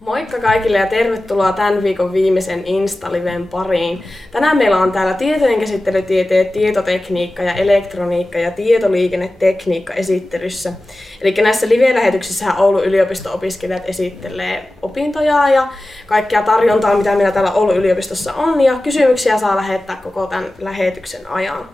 Moikka kaikille ja tervetuloa tämän viikon viimeisen Instaliven pariin. Tänään meillä on täällä tietojenkäsittelytieteet, tietotekniikka ja elektroniikka ja tietoliikennetekniikka esittelyssä. Eli näissä live-lähetyksissä Oulun yliopisto-opiskelijat esittelee opintoja ja kaikkia tarjontaa, mitä meillä täällä Oulun yliopistossa on. Ja kysymyksiä saa lähettää koko tämän lähetyksen ajan.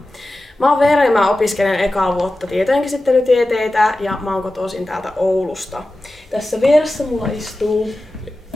Mä oon Veera ja mä opiskelen ekaa vuotta tietojenkäsittelytieteitä ja mä oon kotoisin täältä Oulusta. Tässä vieressä mulla istuu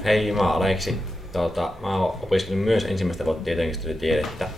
Hei, mä oon Aleksi. Tuota, mä oon opiskellut myös ensimmäistä vuotta tietojenkäsittelytiedettä.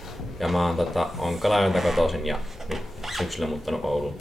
Ja mä oon, tota, on Kalajoelta kotoisin ja nyt syksyllä muuttanut Ouluun.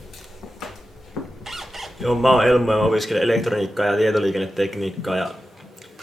Joo, mä oon Elmo ja mä opiskelen elektroniikkaa ja tietoliikennetekniikkaa ja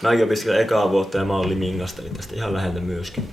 mäkin opiskelen ekaa vuotta ja mä oon Limingasta, eli tästä ihan läheltä myöskin.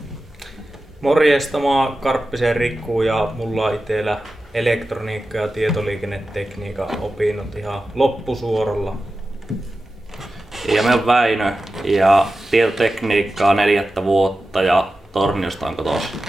Morjesta, mä oon Karppisen Rikku ja mulla on itsellä elektroniikka ja tietoliikennetekniikan opinnot ihan loppusuoralla. Ja me on Väinö ja tietotekniikkaa neljättä vuotta ja Torniosta on kotoisin.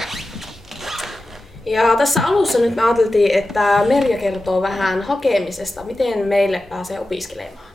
Ja tässä alussa nyt me ajateltiin, että Merja kertoo vähän hakemisesta, miten meille pääsee opiskelemaan.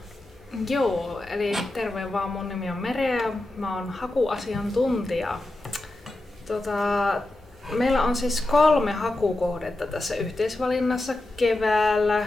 Joo, eli terve vaan, mun nimi on Merja ja mä oon hakuasiantuntija. Tota, meillä on siis kolme hakukohdetta tässä yhteisvalinnassa keväällä.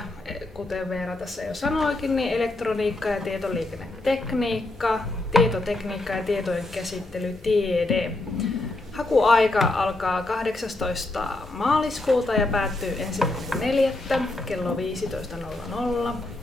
Kuten Veera tässä jo sanoikin, niin elektroniikka ja tietoliikennetekniikka, tietotekniikka ja tietojen käsittelytiede. Hakuaika alkaa 18. maaliskuuta ja päättyy ensimmäinen neljättä kello 15.00.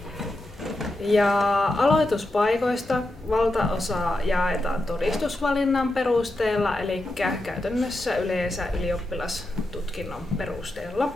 Ja aloituspaikoista valtaosa jaetaan todistusvalinnan perusteella, eli käytännössä yleensä ylioppilastutkinnon perusteella.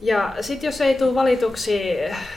Ja sitten jos ei tule valituksi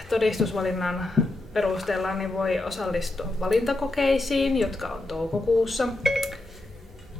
todistusvalinnan perusteella, niin voi osallistua valintakokeisiin, jotka on toukokuussa.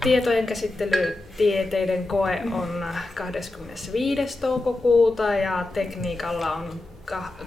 Tietojen käsittelytieteiden koe on 25. toukokuuta ja tekniikalla on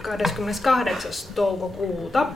28. toukokuuta.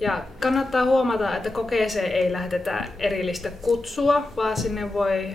Ja kannattaa huomata, että kokeeseen ei lähetetä erillistä kutsua, vaan sinne voi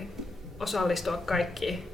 osallistua kaikki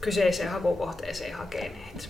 kyseiseen hakukohteeseen hakeneet.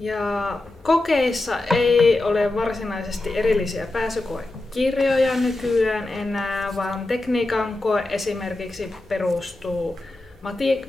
Ja kokeissa ei ole varsinaisesti erillisiä pääsykoekirjoja nykyään enää, vaan tekniikan koe esimerkiksi perustuu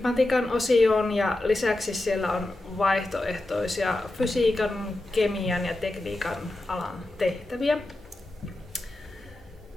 matikan osioon ja lisäksi siellä on vaihtoehtoisia fysiikan, kemian ja tekniikan alan tehtäviä.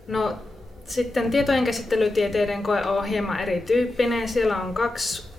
No, sitten tietojenkäsittelytieteiden koe on hieman erityyppinen. Siellä on kaksi,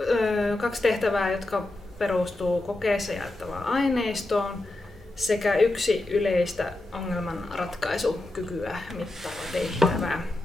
ö, kaksi tehtävää, jotka perustuu kokeessa jaettavaan aineistoon sekä yksi yleistä ongelmanratkaisukykyä mittaava tehtävä.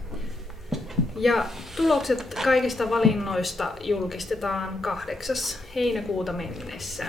Ja tulokset kaikista valinnoista julkistetaan 8. heinäkuuta mennessä.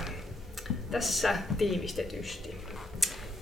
Tässä tiivistetysti.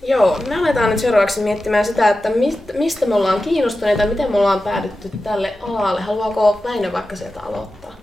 Joo, me aletaan nyt seuraavaksi miettimään sitä, että mistä me ollaan kiinnostuneita, miten me ollaan päädytty tälle alalle. Haluaako Väinö vaikka sieltä aloittaa?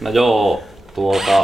No joo, tuota,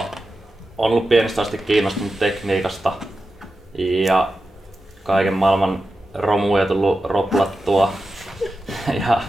on ollut pienestä asti kiinnostunut tekniikasta ja kaiken maailman romuja tullut roplattua. ja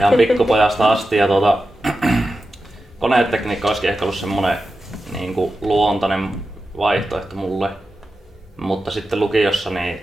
ihan pikkupojasta asti ja tuota, konetekniikka olisi ehkä ollut semmoinen niin kuin luontainen vaihtoehto mulle. Mutta sitten lukiossa niin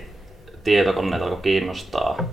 tietokoneet alkoi kiinnostaa.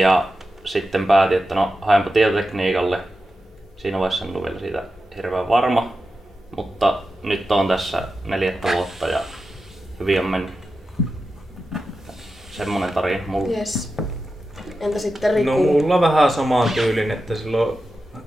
Ja sitten päätin, että no haenpa tietotekniikalle. Siinä vaiheessa en ollut vielä siitä hirveän varma. Mutta nyt on tässä neljättä vuotta ja hyvin on mennyt. Semmonen tarina mulla. Yes. Entä sitten Riku? No mulla vähän samaan tyylin, että silloin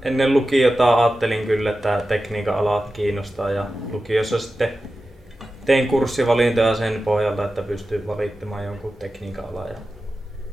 ennen lukiota ajattelin kyllä, että tekniikan alat kiinnostaa ja lukiossa sitten tein kurssivalintoja sen pohjalta, että pystyy valittamaan jonkun tekniikan alan. Ja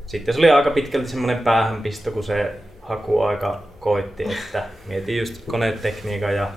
sitten se oli aika pitkälti semmoinen päähänpisto, kun se hakuaika koitti, että mietin just konetekniikan ja,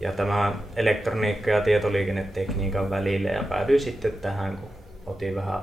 ja tämä elektroniikka ja tietoliikennetekniikan välille ja päädyin sitten tähän, kun otin vähän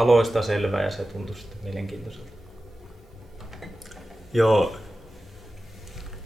aloista selvä ja se tuntui sitten mielenkiintoiselta. Joo.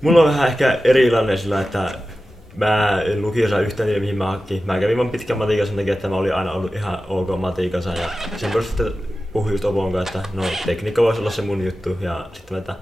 Mulla on vähän ehkä erilainen sillä, että mä en lukiossa yhtään tiedä mihin mä hakkin. Mä kävin vaan pitkän matiikan sen takia, että mä olin aina ollut ihan ok matiikassa ja sen perusteella puhuin just Opon kanssa, että no tekniikka voisi olla se mun juttu ja sitten mä, että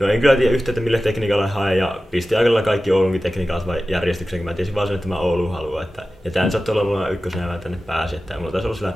No en kyllä tiedä yhtä, että mille tekniikalle hae ja pisti aika kaikki Oulunkin tekniikan järjestykseen, kun mä tiesin vaan sen, että mä Oulu haluan. Että, ja tämän sattui olla mulla ykkösenä mä tänne pääsin, että mulla taisi olla sillä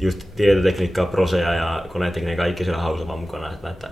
just tietotekniikkaa, proseja ja konetekniikkaa, kaikki siellä hausa vaan mukana. Että, että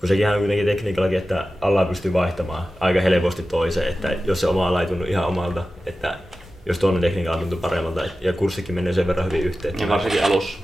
kun sekin on kuitenkin tekniikallakin, että alla pystyy vaihtamaan aika helposti toiseen, että jos se oma ala ei tunnu ihan omalta, että jos toinen tekniikka tuntuu paremmalta ja kurssikin menee sen verran hyvin yhteen. Ja varsinkin alussa.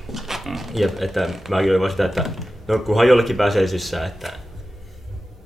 Mm. Jep, että mäkin olin vaan sitä, että no kunhan jollekin pääsee sisään, että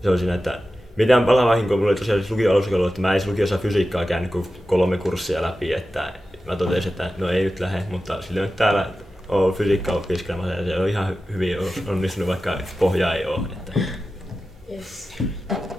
se on siinä, että mitään palavahinkoa mulla oli tosiaan siis lukio alussa ollut, että mä en edes lukiossa fysiikkaa käynyt kuin kolme kurssia läpi, että mä totesin, että no ei nyt lähde, mutta sillä nyt täällä on fysiikkaa opiskelemassa ja se on ihan hyvin onnistunut, vaikka pohja ei ole. Että. Yes.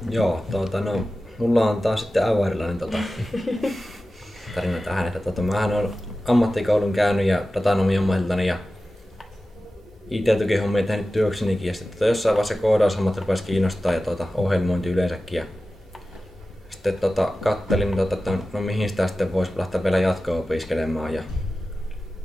Joo, tuota, no, mulla on taas sitten aivan erilainen tota, tarina tähän, että tota, mähän olen ammattikoulun käynyt ja datanomiammatiltani ja IT-tukihommia tehnyt työksenikin ja sitten tota, jossain vaiheessa koodausammat rupesi kiinnostaa ja tota, ohjelmointi yleensäkin ja sitten tota, kattelin, tota, että no mihin sitä sitten voisi lähteä vielä jatkoa opiskelemaan ja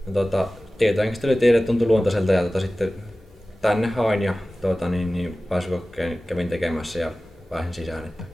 no, tota, tietojenkäsittelytiede tuntui luontaiselta ja tota, sitten tänne hain ja tota, niin, niin pääsykokeen kävin tekemässä ja pääsin sisään. Että...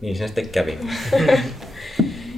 Niin se sitten kävi.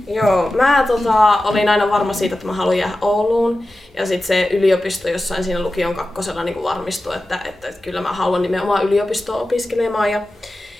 Joo, mä tota, olin aina varma siitä, että mä haluan jäädä Ouluun. Ja sitten se yliopisto jossain siinä lukion kakkosella niin varmistui, että, että, että, kyllä mä haluan nimenomaan yliopistoa opiskelemaan. Ja,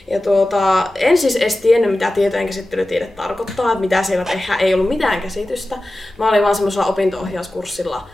ja tuota, en siis edes tiennyt, mitä tietojen käsittelytiede tarkoittaa, että mitä siellä tehdään. Ei ollut mitään käsitystä. Mä olin vaan semmoisella opinto-ohjauskurssilla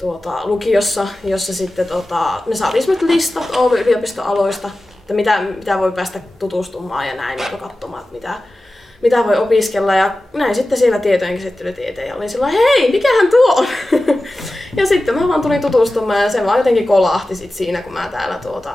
tuota, lukiossa, jossa sitten tota, me saatiin semmoiset listat Oulun yliopistoaloista, että mitä, mitä voi päästä tutustumaan ja näin, ja katsomaan, että mitä, mitä voi opiskella. Ja näin sitten siellä tietojen käsittelytieteen ja olin sillä hei, mikähän tuo on? ja sitten mä vaan tulin tutustumaan ja se vaan jotenkin kolahti sit siinä, kun mä täällä tuota,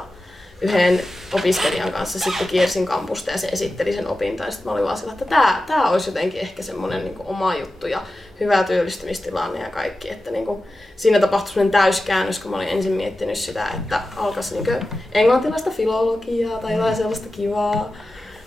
yhden opiskelijan kanssa sitten kiersin kampusta ja se esitteli sen opintoa. Ja sitten mä olin vaan sillä, että tämä, tämä olisi jotenkin ehkä semmoinen niin oma juttu ja hyvä työllistymistilanne ja kaikki. Että niin kuin, siinä tapahtui semmoinen täyskäännös, kun mä olin ensin miettinyt sitä, että alkaisi niin englantilaista filologiaa tai jotain sellaista kivaa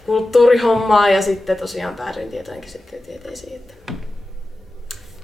kulttuurihommaa ja sitten tosiaan päädyin tietojen käsittelytieteisiin. Että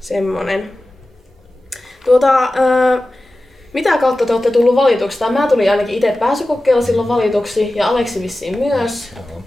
semmonen. Tuota, äh, mitä kautta te olette tullut valituksi? Tai mä tulin ainakin itse pääsykokeella silloin valituksi ja Aleksi vissiin myös. Joo.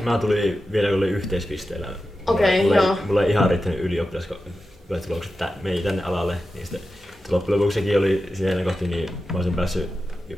Mä tulin vielä, oli yhteispisteellä. Okei, mulla, joo. Mulla, mulla ei ihan riittänyt ylioppilastulokset, että meni tänne alalle. Niin sitten loppujen lopuksi sekin oli siinä kohti, niin mä olisin päässyt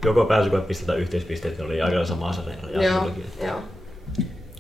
joko pääsykoepiste tai yhteispisteet, ne oli aika sama sarja. Joo, mullakin. joo.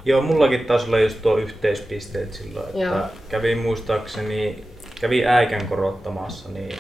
Joo, mullakin taas oli just tuo yhteispisteet silloin, että Joo. kävin muistaakseni, kävin äikän korottamassa niin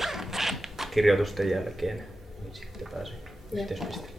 kirjoitusten jälkeen, niin sitten pääsin Joo. yhteispisteelle.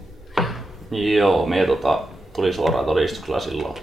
Joo, mie tota, tuli suoraan todistuksella silloin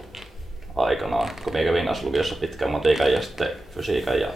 aikanaan, kun mie kävin kanssa lukiossa pitkän matikan ja sitten fysiikan ja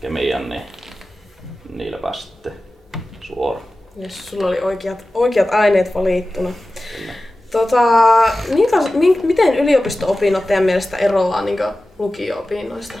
kemian, niin niillä pääsi sitten suoraan. Jos sulla oli oikeat, oikeat aineet valittuna. Tota, minkä, min, miten yliopisto-opinnot teidän mielestä eroaa niin lukio-opinnoista?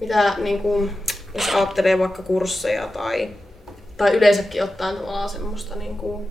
Mitä, niin kuin, jos ajattelee vaikka kursseja tai, tai yleensäkin ottaen tavallaan semmoista niin kuin,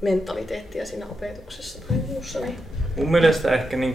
mentaliteettia siinä opetuksessa tai muussa, niin Mun mielestä ehkä niin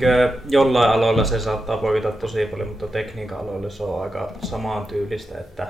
jollain aloilla se saattaa poiketa tosi paljon, mutta tekniikan aloilla se on aika samaan tyylistä, että,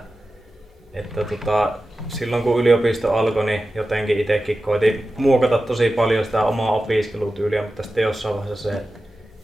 että tota, silloin kun yliopisto alkoi, niin jotenkin itsekin koitin muokata tosi paljon sitä omaa opiskelutyyliä, mutta sitten jossain vaiheessa se,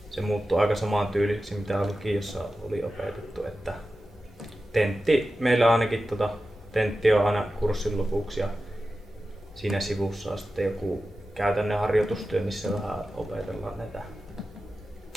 se muuttui aika samaan tyyliksi, mitä lukiossa oli opetettu, että tentti, meillä ainakin tota, tentti on aina kurssin lopuksi ja siinä sivussa on sitten joku käytännön harjoitustyö, missä vähän opetellaan näitä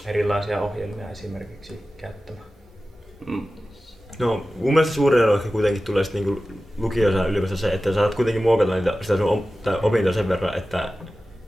erilaisia ohjelmia esimerkiksi käyttämään. Mm. No, mun mielestä suuri ero ehkä kuitenkin tulee sitten niinku lukiossa yliopistossa se, että sä saat kuitenkin muokata niitä, sitä sun opintoa sen verran, että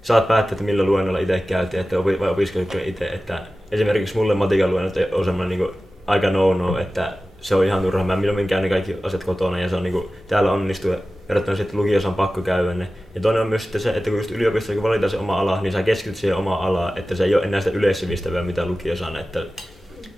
saat päättää, että millä luennolla itse käytiin, että opi- vai opiskelitko itse. Että esimerkiksi mulle matikan luennot on semmoinen niinku aika no-no, että se on ihan turha. Mä milloin käyn ne kaikki asiat kotona ja se on niinku, täällä onnistuu verrattuna sitten lukiossa on pakko käydä ne. Ja toinen on myös sitten se, että kun just yliopistossa kun valitaan se oma ala, niin sä keskityt siihen omaan alaan, että se ei ole enää sitä yleissivistävää, mitä lukiossa on. Että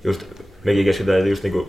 just mekin keskitytään just niinku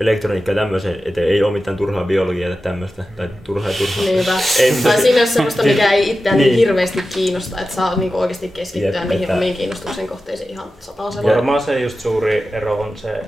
elektroniikkaa ja tämmöiseen, että ei ole mitään turhaa biologiaa tai tämmöistä, tai turhaa ja turhaa. Niinpä. Ei, tai se- siinä on semmoista, mikä ei itseään niin. Niin. hirveästi kiinnosta, että saa niinku oikeasti keskittyä Jep, niihin omiin kiinnostuksen kohteisiin ihan satasella. Varmaan se just suuri ero on se,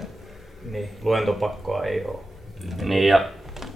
niin luentopakkoa ei ole. Niin ja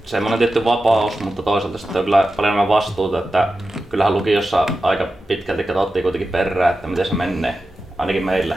semmoinen tietty vapaus, mutta toisaalta sitten on kyllä paljon enemmän vastuuta, että kyllähän lukiossa aika pitkälti katsottiin kuitenkin perään, että miten se menee, ainakin meillä.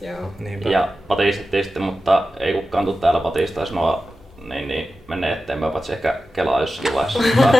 Joo. Niinpä. Ja patistettiin sitten, mutta ei kukaan tule täällä patistaa ja sanoa niin, niin menee eteenpäin, paitsi ehkä Kelaa jossakin vaiheessa. Mutta,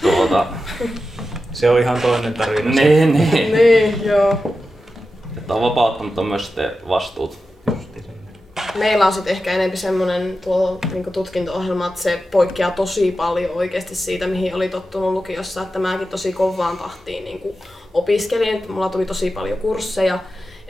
tuota, Se on ihan toinen tarina. niin, niin. Niin, joo. Että on vapautta, mutta on myös sitten vastuut. Meillä on sitten ehkä enemmän semmoinen tuo niin tutkinto-ohjelma, että se poikkeaa tosi paljon oikeasti siitä, mihin oli tottunut lukiossa. Että mäkin tosi kovaan tahtiin niin opiskelin, että mulla tuli tosi paljon kursseja.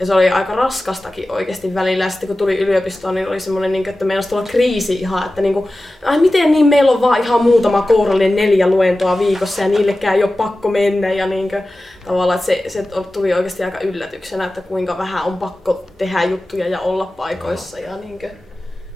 Ja se oli aika raskastakin oikeasti välillä. Ja sitten kun tuli yliopistoon, niin oli semmoinen, niin että meillä tulla kriisi ihan, että niin kuin, ai miten niin, meillä on vaan ihan muutama kourallinen neljä luentoa viikossa ja niillekään ei ole pakko mennä. Ja niin kuin, tavallaan, että se, se tuli oikeasti aika yllätyksenä, että kuinka vähän on pakko tehdä juttuja ja olla paikoissa. Ja niin kuin,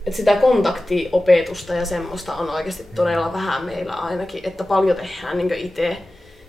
että sitä kontaktiopetusta ja semmoista on oikeasti todella vähän meillä ainakin, että paljon tehdään niin itse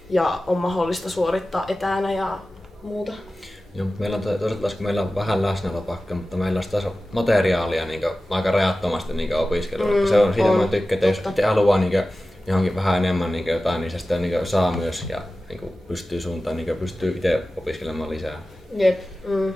ja on mahdollista suorittaa etänä ja muuta. Joo, meillä on to- toisaalta taas, kun meillä on vähän läsnäolopakka, mutta meillä on taas materiaalia niin aika rajattomasti niin opiskeluun. Mm, se on siitä on. mä tykkään, että jos Totta. itse haluaa niin johonkin vähän enemmän niin jotain, niin se sitten niin saa myös ja niin pystyy suuntaan, niin pystyy itse opiskelemaan lisää. Jep. Mm.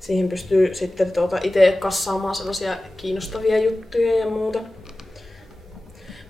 Siihen pystyy sitten tuota itse kassaamaan sellaisia kiinnostavia juttuja ja muuta.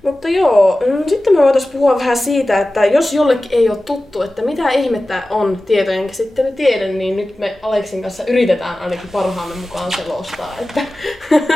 Mutta joo, mm, sitten me voitaisiin puhua vähän siitä, että jos jollekin ei ole tuttu, että mitä ihmettä on tietojen käsittelytiede, niin nyt me Aleksin kanssa yritetään ainakin parhaamme mukaan selostaa, että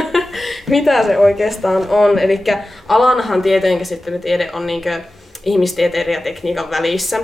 mitä se oikeastaan on. Eli alanahan tietojen käsittelytiede on niinkö ihmistieteiden ja tekniikan välissä.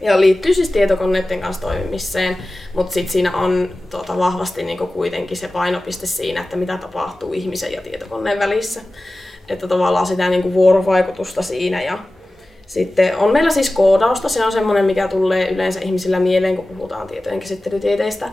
Ja liittyy siis tietokoneiden kanssa toimimiseen, mutta sitten siinä on tuota, vahvasti niinku kuitenkin se painopiste siinä, että mitä tapahtuu ihmisen ja tietokoneen välissä. Että tavallaan sitä niinku vuorovaikutusta siinä. Ja sitten on meillä siis koodausta, se on semmoinen, mikä tulee yleensä ihmisillä mieleen, kun puhutaan tietojen käsittelytieteistä.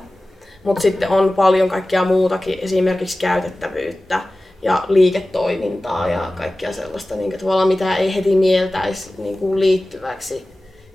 Mutta sitten on paljon kaikkea muutakin, esimerkiksi käytettävyyttä ja liiketoimintaa ja kaikkea sellaista, niin tavallaan mitä ei heti mieltäisi niin kuin liittyväksi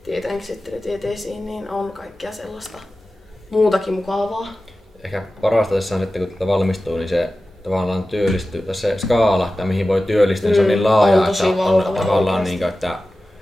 tietojen käsittelytieteisiin, niin on kaikkea sellaista muutakin mukavaa. Ehkä parasta tässä on, että kun tätä valmistuu, niin se tavallaan työllistyy, tai se skaala, että mihin voi työllistyä, mm, se on niin laaja, on että on tavallaan niin kuin, että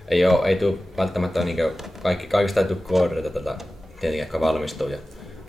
ei, ole, ei tule välttämättä niin kuin, kaikki, kaikista ei tule koodereita tätä tietenkin, jotka valmistuu. Ja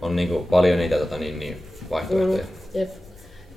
on niin kuin, paljon niitä tota, niin, niin, vaihtoehtoja. Mm, jep.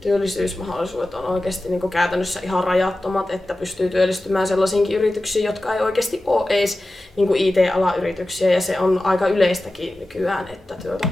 Työllisyysmahdollisuudet on oikeasti niin kuin käytännössä ihan rajattomat, että pystyy työllistymään sellaisiinkin yrityksiin, jotka ei oikeasti ole edes niin kuin IT-alayrityksiä, ja se on aika yleistäkin nykyään, että työtä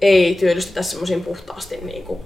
ei työllistytä semmoisiin puhtaasti niin kuin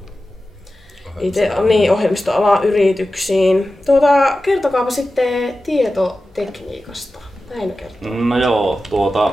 itse niin, ohjelmistoalan yrityksiin. Tuota, kertokaapa sitten tietotekniikasta. Väinö kertoo. No joo, tuota...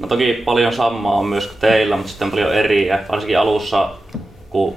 No toki paljon samaa on myös kuin teillä, mutta sitten paljon eriä. Varsinkin alussa, kun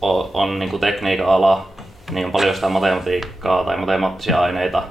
on, on niin kuin tekniikan ala, niin on paljon sitä matematiikkaa tai matemaattisia aineita.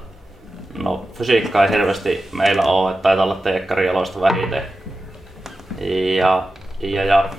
No fysiikkaa ei hirveästi meillä ole, että taitaa olla teekkarialoista vähiten. Ja, ja, ja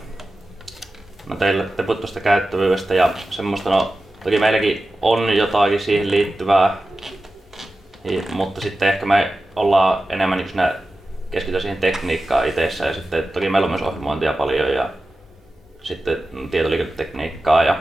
no teille te tuosta käyttävyydestä ja semmoista, no toki meilläkin on jotakin siihen liittyvää, I, mutta sitten ehkä me ollaan enemmän niin siinä keskitytään siihen tekniikkaan itsessä ja sitten toki meillä on myös ohjelmointia paljon ja sitten tietoliikennetekniikkaa ja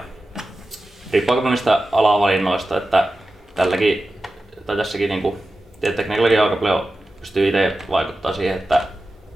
riippuu niistä alavalinnoista, että tälläkin tai tässäkin niin kuin, tietotekniikallakin aika paljon pystyy itse vaikuttaa siihen, että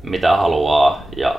mitä haluaa ja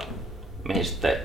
mihin sitten,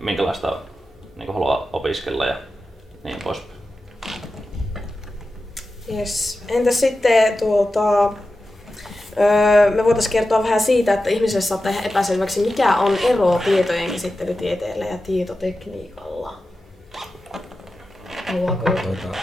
minkälaista niin kuin haluaa opiskella ja niin poispäin. Yes. Entäs sitten tuota, öö, me voitaisiin kertoa vähän siitä, että ihmiselle saattaa ihan epäselväksi, mikä on ero tietojen käsittelytieteellä ja tietotekniikalla. Haluaako joku? Tuota,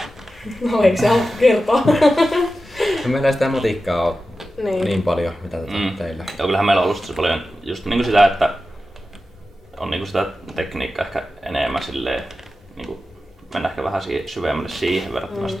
No eikö se halua kertoa? no meillä ei sitä matikkaa ole Niin. niin. paljon, mitä tätä Mm. teillä. Joo, kyllähän meillä on ollut paljon just niin kuin sitä, että on niin kuin sitä tekniikkaa ehkä enemmän silleen, niin kuin mennä ehkä vähän siihen, syvemmälle siihen verrattuna mm.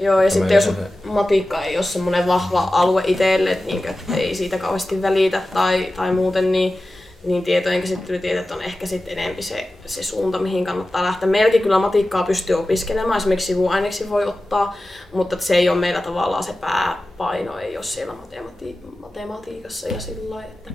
Joo, ja sitten jos on matikka ei ole semmoinen vahva alue itselle, että niin, että ei siitä kauheasti välitä tai, tai muuten, niin, niin tietojen käsittelytieteet on ehkä sitten enempi se, se suunta, mihin kannattaa lähteä. Meilläkin kyllä matikkaa pystyy opiskelemaan, esimerkiksi sivuaineeksi voi ottaa, mutta se ei ole meillä tavallaan se pääpaino, ei ole siellä matemati- matematiikassa ja sillä lailla, että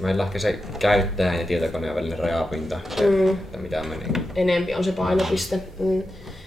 Meillä ehkä se käyttäjän ja tietokoneen välinen rajapinta, se, mm. että mitä me niin enempi on se painopiste. Mm.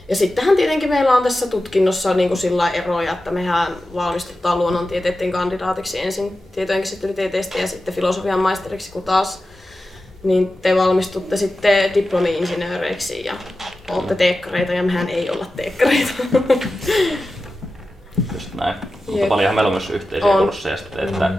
Ja sittenhän tietenkin meillä on tässä tutkinnossa niin kuin sillä eroja, että mehän valmistutaan luonnontieteiden kandidaatiksi ensin tietojen käsittelytieteistä ja sitten filosofian maisteriksi, kun taas niin te valmistutte sitten diplomi-insinööreiksi ja olette teekkareita ja mehän ei olla teekkareita. Just näin. Mutta Jep. paljonhan meillä on myös yhteisiä On. kursseja sitten, että,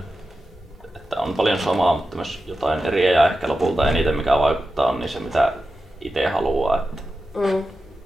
että on paljon samaa, mutta myös jotain eriä ja ehkä lopulta eniten mikä vaikuttaa on niin se mitä itse haluaa. Että Mm,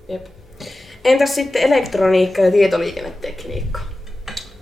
jep. Entäs sitten elektroniikka ja tietoliikennetekniikka?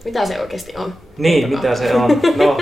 Mitä se oikeasti on? Niin, mitä se on? No,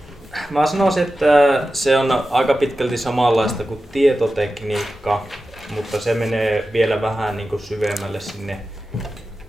mä sanoisin, että se on aika pitkälti samanlaista kuin tietotekniikka, mutta se menee vielä vähän niin kuin syvemmälle sinne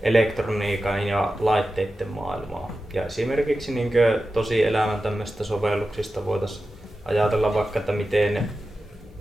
elektroniikan ja laitteiden maailmaan. Ja esimerkiksi niin tosi elämän tämmöistä sovelluksista voitaisiin ajatella vaikka, että miten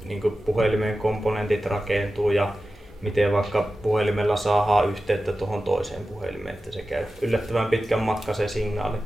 niin puhelimen komponentit rakentuu ja miten vaikka puhelimella saadaan yhteyttä tuohon toiseen puhelimeen, että se käy yllättävän pitkän matka se signaali.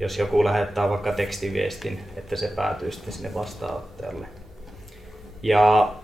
Jos joku lähettää vaikka tekstiviestin, että se päätyy sitten sinne vastaanottajalle. Ja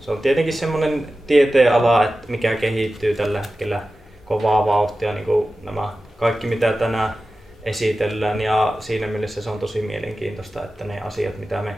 se on tietenkin semmoinen tieteenala, että mikä kehittyy tällä hetkellä kovaa vauhtia, niin kuin nämä kaikki mitä tänään esitellään. Ja siinä mielessä se on tosi mielenkiintoista, että ne asiat, mitä me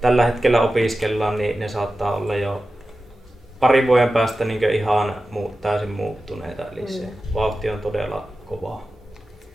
tällä hetkellä opiskellaan, niin ne saattaa olla jo parin vuoden päästä niin ihan muu, täysin muuttuneita. Eli se vauhti on todella kovaa.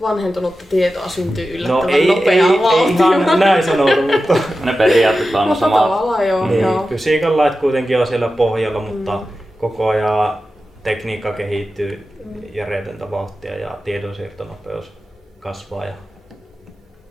Vanhentunutta tietoa syntyy yllättävän No ei, ei, nopeaa ei vauhtia. ihan näin sanota, mutta ne periaatteet on Mutta samat. tavallaan joo, niin, joo. fysiikan lait kuitenkin on siellä pohjalla, mutta koko ajan tekniikka kehittyy järjetöntä vauhtia ja tiedonsiirtonopeus kasvaa ja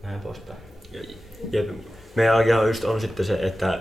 näin poispäin. Jep. Meidän agia just on sitten se, että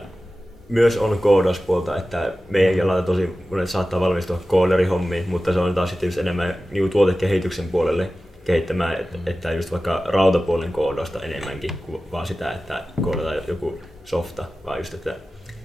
myös on koodauspuolta, että meidän alalla tosi monet saattaa valmistua kooderihommiin, mutta se on taas sitten enemmän niin tuotekehityksen puolelle kehittämään, että, että just vaikka rautapuolen koodausta enemmänkin kuin vaan sitä, että koodataan joku softa, vaan just, että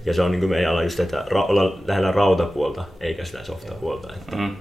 ja se on niin kuin meidän ala just, että ra- olla lähellä rautapuolta eikä sitä softapuolta. Että. Mm.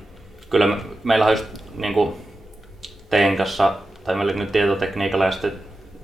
Kyllä me, meillä on just niin kuin teidän kanssa, tai meillä nyt tietotekniikalla ja sitten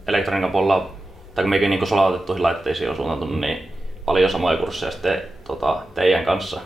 elektroniikan puolella, tai kun mekin niin sulautettuihin laitteisiin on suunnattu, niin paljon samoja kursseja sitten tota, teidän kanssa.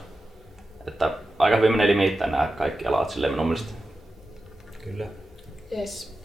Että aika hyvin menee limittäin nämä kaikki alat silleen minun mielestä. Kyllä. Yes.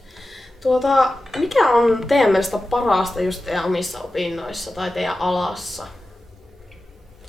Tuota, mikä on teidän mielestä parasta just teidän omissa opinnoissa tai teidän alassa?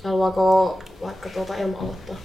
Haluaako vaikka tuota Elma aloittaa?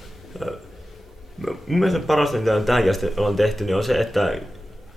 Mun mielestä parasta, mitä on tähänkin asti ollaan tehty, niin on se, että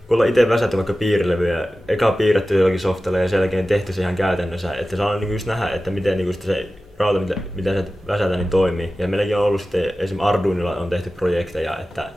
kun ollaan itse väsätty vaikka piirilevyjä, eka piirretty jollakin softalla ja sen jälkeen tehty se ihan käytännössä, että saa niinku just nähdä, että miten sitten se rauta, mitä, mitä se väsätään, niin toimii. Ja meilläkin on ollut sitten, esimerkiksi Arduinolla on tehty projekteja, että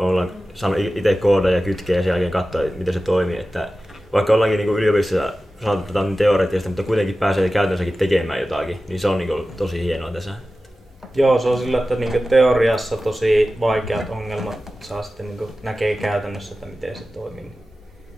ollaan saanut itse kooda ja kytkeä ja sen jälkeen katsoa, miten se toimii. Että vaikka ollaankin niinku yliopistossa sanotaan, että tämä on niin teoreettista, mutta kuitenkin pääsee käytännössäkin tekemään jotakin, niin se on ollut tosi hienoa tässä. Joo, se on sillä, että niinku teoriassa tosi vaikeat ongelmat saa sitten niinku näkee käytännössä, että miten se toimii.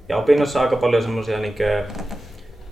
Ja opinnoissa aika paljon semmoisia niinku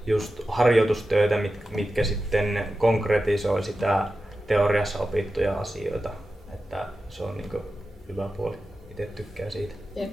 just harjoitustöitä, mit, mitkä sitten konkretisoi sitä teoriassa opittuja asioita. Että se on niinku hyvä puoli. Itse tykkää siitä. Jep.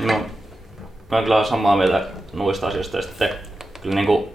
No, mä oon kyllä samaa mieltä noista asioista ja sitten kyllä niin kuin,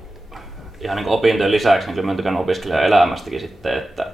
ihan niin kuin opintojen lisäksi niin kyllä mä oon tykännyt opiskelijan elämästäkin sitten, että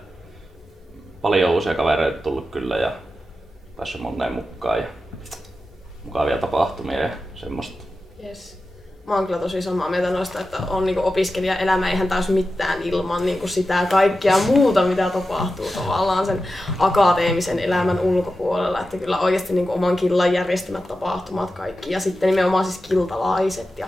paljon uusia kavereita tullut kyllä ja päässyt moneen mukaan ja mukavia tapahtumia ja semmoista. Yes. Mä oon kyllä tosi samaa mieltä noista, että on niinku opiskelijaelämä eihän taas mitään ilman niinku sitä kaikkea muuta, mitä tapahtuu tavallaan sen akateemisen elämän ulkopuolella. Että kyllä oikeasti niinku oman killan järjestämät tapahtumat kaikki ja sitten nimenomaan siis kiltalaiset ja,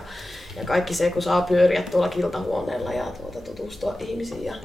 ja kaikki se, kun saa pyöriä tuolla kiltahuoneella ja tuota, tutustua ihmisiin ja,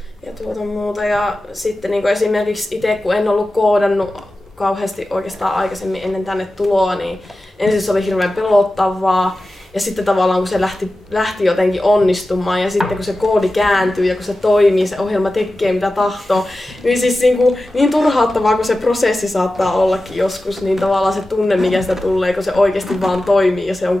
ja tuota muuta. Ja sitten niinku esimerkiksi itse, kun en ollut koodannut kauheasti oikeastaan aikaisemmin ennen tänne tuloa, niin ensin se oli hirveän pelottavaa. Ja sitten tavallaan kun se lähti, lähti jotenkin onnistumaan ja sitten kun se koodi kääntyy ja kun se toimii, se ohjelma tekee mitä tahtoo, niin siis niin, kuin, niin turhauttavaa kuin se prosessi saattaa ollakin joskus, niin tavallaan se tunne mikä sitä tulee, kun se oikeasti vaan toimii ja se on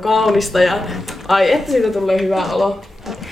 kaunista ja ai että siitä tulee hyvä olo.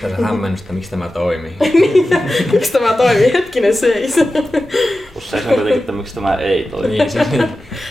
Tässä hämmennystä, miksi tämä toimii. Miksi tämä toimii? Hetkinen seis. Usein se on kuitenkin, että miksi tämä ei toimi. niin, siis,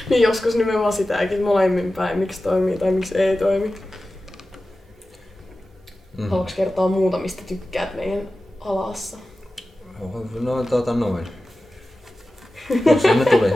niin joskus nimenomaan sitäkin molemmin päin, miksi toimii tai miksi ei toimi. Mm. Haluatko kertoa muuta, mistä tykkäät meidän alassa? No tota noin. Tuossa ne tuli.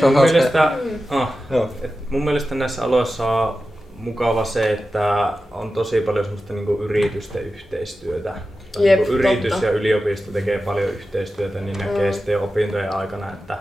Se on Mun hauska. mielestä, ah, Joo. et mun mielestä näissä aloissa on mukava se, että on tosi paljon semmoista niinku yritysten yhteistyötä. tai Jep, niin kuin yritys totta. ja yliopisto tekee paljon yhteistyötä, niin näkee Mm. sitten opintojen aikana, että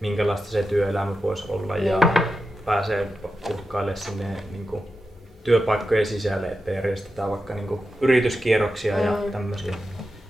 minkälaista se työelämä voisi olla ja pääsee kurkkailemaan sinne niin kuin työpaikkojen sisälle, että järjestetään vaikka niin kuin yrityskierroksia ja Mm. tämmöisiä.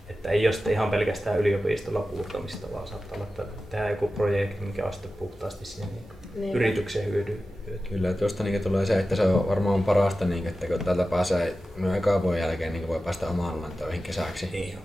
Että ei ole sitten ihan pelkästään yliopistolla puurtamista, vaan saattaa olla, että tehdään joku projekti, mikä on sitten puhtaasti sinne niin Niinpä. yrityksen hyödy. Kyllä, tuosta niin tulee se, että se on varmaan parasta, niin, että kun täältä pääsee ekan vuoden jälkeen niin voi päästä omaan töihin kesäksi. Niin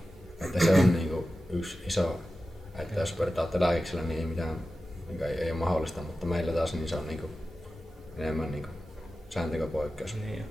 Että se on niin kuin, yksi iso, että jos vertaa lääkiksellä, niin ei mitään niin ei, ei ole mahdollista, mutta meillä taas niin se on niin kuin, enemmän niin kuin, sääntö kuin poikkeus. Niin.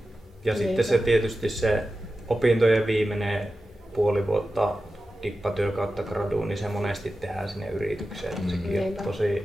Ja Niinpä. sitten se tietysti se opintojen viimeinen puoli vuotta dippatyö kautta graduun, niin se monesti tehdään sinne yritykseen. Mm. Sekin Niinpä. on tosi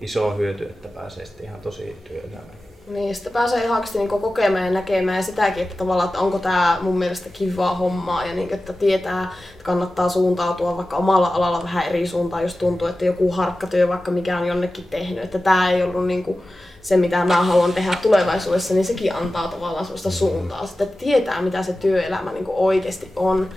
iso hyöty, että pääsee sitten ihan tosi työelämään. Niin, sitten pääsee ihan niin kokemaan ja näkemään ja sitäkin, että tavallaan, että onko tämä mun mielestä kivaa hommaa ja niin, että tietää, että kannattaa suuntautua vaikka omalla alalla vähän eri suuntaan, jos tuntuu, että joku harkkatyö vaikka mikä on jonnekin tehnyt, että tämä ei ollut niin kuin se, mitä mä haluan tehdä tulevaisuudessa, niin sekin antaa tavallaan sellaista suuntaa, sitten, että tietää, mitä se työelämä niin kuin oikeasti on.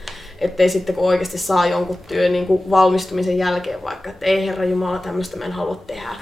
Ettei sitten kun oikeasti saa jonkun työn niin kuin valmistumisen jälkeen vaikka, että ei herra Jumala, tämmöistä mä en halua tehdä.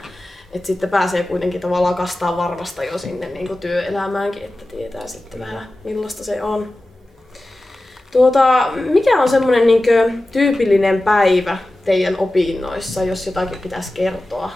Että sitten pääsee kuitenkin tavallaan kastaa varmasta jo sinne niin kuin työelämäänkin, että tietää sitten vähän millaista se on. Tuota, mikä on semmoinen niin tyypillinen päivä teidän opinnoissa, jos jotakin pitäisi kertoa?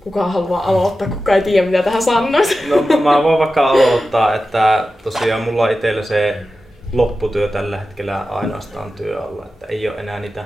Kuka haluaa aloittaa, kuka ei tiedä mitä tähän sanoisi. No mä voin vaikka aloittaa, että tosiaan mulla on itsellä se lopputyö tällä hetkellä ainoastaan työ alla, että ei ole enää niitä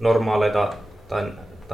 normaaleita tai,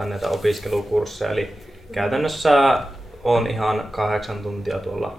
tai näitä opiskelukursseja. Eli käytännössä on ihan kahdeksan tuntia tuolla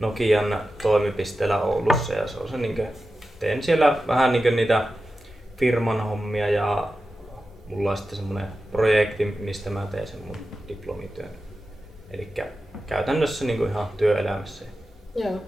Nokian toimipisteellä Oulussa ja se on se niin teen siellä vähän niin niitä firman hommia ja mulla on sitten semmoinen projekti, mistä mä teen sen mun diplomityön. Eli käytännössä niin ihan työelämässä. Joo.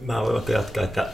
Mä voin vaikka jatkaa, että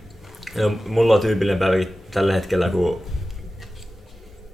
no, mulla on tyypillinen päiväkin tällä hetkellä, kun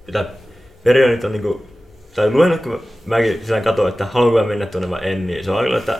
pitää periodit on niinku, tai mulla kun mäkin sillä katsoin, että haluanko mä mennä tuonne vai en, niin se on aika että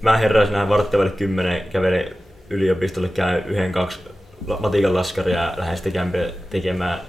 mä heräisin näin varttivalle kymmenen, kävelen yliopistolle, käyn yhden, kaksi matikan laskaria ja lähden sitten kämpeen tekemään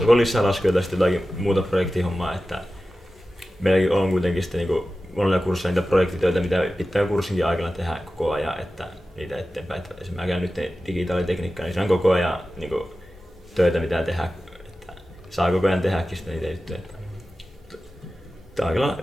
joko lisää laskuja tai sitten jotakin muuta projektihommaa, että meilläkin on kuitenkin sitten niinku monella kurssilla niitä projektitöitä, mitä pitää kurssinkin aikana tehdä koko ajan, että niitä eteenpäin. Että esimerkiksi mä käyn nyt digitaalitekniikkaa, niin se on koko ajan niin kuin, töitä, mitä tehdä, että saa koko ajan tehdäkin sitä niitä juttuja. Lailla-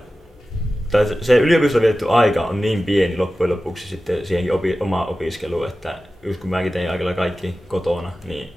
tai se- yliopistolla vietetty aika on niin pieni loppujen lopuksi sitten siihenkin opi, omaan opiskeluun, että just kun mäkin tein aika lailla kaikki kotona, niin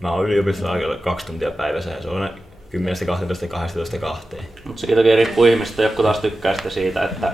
mä oon yliopistolla aika lailla kaksi tuntia päivässä ja se on 10, 12, 12, 2. Mutta sekin toki riippuu ihmistä, joku taas tykkää sitten siitä, että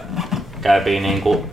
käypii niinku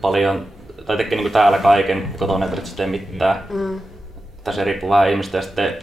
paljon, tai tekee niinku täällä kaiken, kotona ei tarvitse tehdä mitään. Mm. Että se riippuu vähän ihmistä ja sitten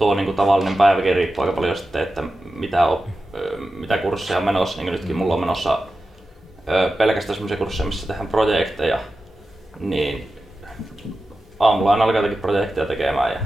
tuo niinku tavallinen päiväkin riippuu aika paljon sitten, että mitä, op, ö, mitä kursseja on menossa. Niin kuin nytkin mulla on menossa ö, pelkästään sellaisia kursseja, missä tehdään projekteja, niin aamulla aina alkaa jotakin projekteja tekemään ja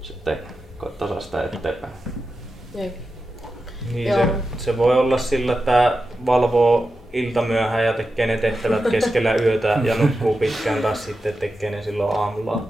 sitten koittaa saada sitä eteenpäin. Jep. Niin Joo. se, se, voi olla sillä, että valvoo iltamyöhään ja tekee ne tehtävät keskellä yötä ja nukkuu pitkään taas sitten tekee ne silloin aamulla,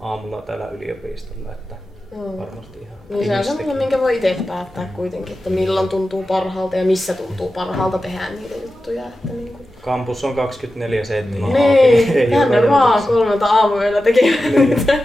aamulla täällä yliopistolla. Että Varmasti ihan Niin se on semmoinen, minkä voi itse päättää kuitenkin, että milloin tuntuu parhaalta ja missä tuntuu parhaalta tehdä niitä juttuja. Että niin kuin... Kampus on 24-7 auki, Niin, ei ole tänne vaan kolmelta aamuyöllä tekemään niitä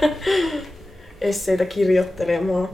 esseitä kirjoittelemaan.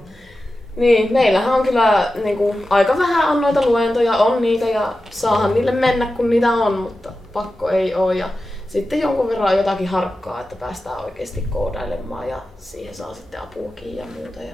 Niin, meillähän on kyllä niin kuin, aika vähän on noita luentoja, on niitä ja saahan niille mennä kun niitä on, mutta pakko ei ole. Ja sitten jonkun verran jotakin harkkaa, että päästään oikeasti koodailemaan ja siihen saa sitten apuakin ja muuta. Ja...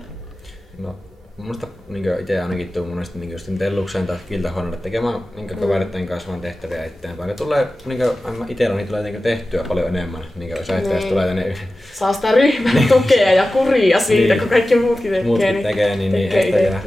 No, musta niin itse ainakin tuu monesti niin just Tellukseen tai Kiltahonalle tekemään niin kavereiden kanssa vaan tehtäviä eteenpäin. Ja tulee, niin itsellä niin tulee niin tehtyä paljon enemmän, niin ajattelee, jos Niin. tulee tänne Saa sitä ryhmän tukea ja kuria siitä, Niin. kun kaikki muutkin tekee. muutkin tekee, niin, niin tekee jää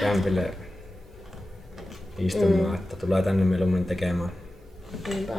kämpille istumaan, Mm. että tulee tänne mieluummin tekemään. Niinpä.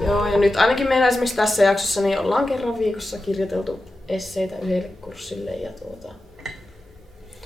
Joo, ja nyt ainakin meillä esimerkiksi tässä jaksossa niin ollaan kerran viikossa kirjoiteltu esseitä yhdelle kurssille ja tuota,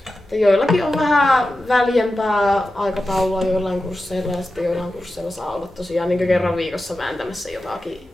että joillakin on vähän väljempää aikataulua joillain kursseilla ja sitten joillain kursseilla saa olla tosiaan niin kerran viikossa vääntämässä jotakin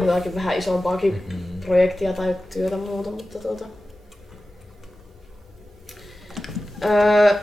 jotakin vähän isompaakin mm-hmm. projektia tai työtä muuta, mutta tuota... Öö,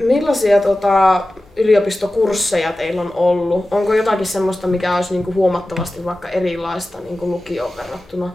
millaisia tota, yliopistokursseja teillä on ollut? Onko jotakin semmoista, mikä olisi niinku huomattavasti vaikka erilaista niinku lukioon verrattuna?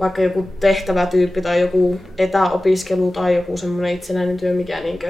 Vaikka joku tehtävätyyppi tai joku etäopiskelu tai joku semmoinen itsenäinen työ, mikä niinku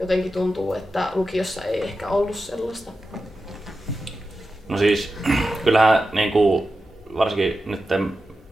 jotenkin tuntuu, että lukiossa ei ehkä ollut sellaista? No siis, kyllähän niin kuin, varsinkin nyt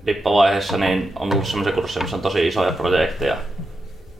dippavaiheessa niin on ollut semmoisia kursseja, missä on tosi isoja projekteja,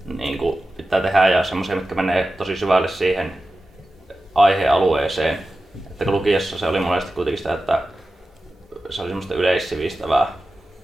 niin kuin pitää tehdä ja semmoisia, mitkä menee tosi syvälle siihen aihealueeseen. Että kun lukiossa se oli monesti kuitenkin sitä, että se oli semmoista yleissivistävää,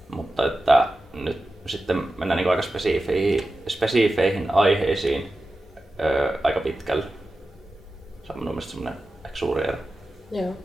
mutta että nyt sitten mennään niin aika spesifeihin, spesifeihin aiheisiin öö, aika pitkälle. Se on minun mielestä semmoinen suuri ero. Joo.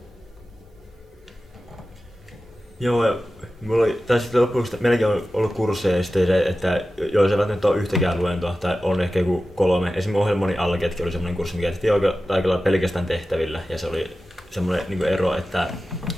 Joo, ja mulla oli, tai sitten lopuksi, meilläkin on ollut kursseja se, että jos ei välttämättä ole yhtäkään luentoa, tai on ehkä joku kolme. Esimerkiksi ohjelmoni Algetkin oli semmoinen kurssi, mikä tehtiin aika, aika pelkästään tehtävillä, ja se oli semmoinen niin ero, että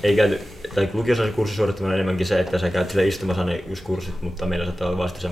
ei käyty, tai lukiossa se kurssi suorittaminen enemmänkin se, että sä käyt sille istumassa ne just kurssit, mutta meillä saattaa olla vasta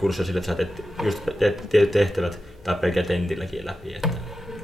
kurssi on sille, että sä teet just tietyt tehtävät tai pelkää tentilläkin läpi. Että...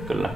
Kyllä.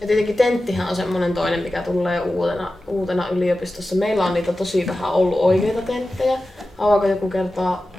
Ja tietenkin tenttihän on semmoinen toinen, mikä tulee uutena, uutena yliopistossa. Meillä on niitä tosi vähän ollut oikeita tenttejä. Haluaako joku kertaa,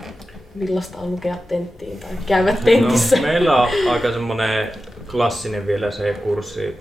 millaista on lukea tenttiin tai käydä tentissä? No, meillä on aika semmoinen klassinen vielä se kurssi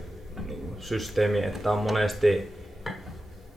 systeemi, että on monesti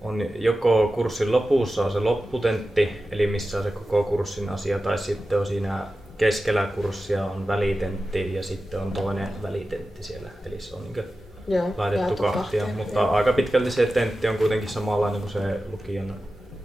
on joko kurssin lopussa on se lopputentti, eli missä on se koko kurssin asia, tai sitten on siinä keskellä kurssia on välitentti ja sitten on toinen välitentti siellä. Eli se on niin Joo, laitettu kahtia, mutta joo. aika pitkälti se tentti on kuitenkin samanlainen kuin se lukion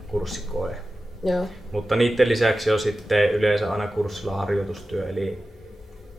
kurssikoe. Joo. Mutta niiden lisäksi on sitten yleensä aina kurssilla harjoitustyö, eli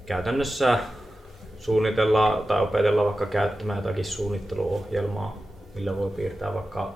käytännössä suunnitella tai opetella vaikka käyttämään jotakin suunnitteluohjelmaa, millä voi piirtää vaikka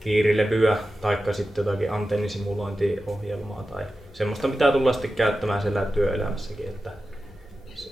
kiirilevyä tai sitten jotakin antennisimulointiohjelmaa tai semmoista, mitä tulla sitten käyttämään siellä työelämässäkin, että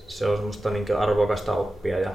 se on semmoista niin arvokasta oppia ja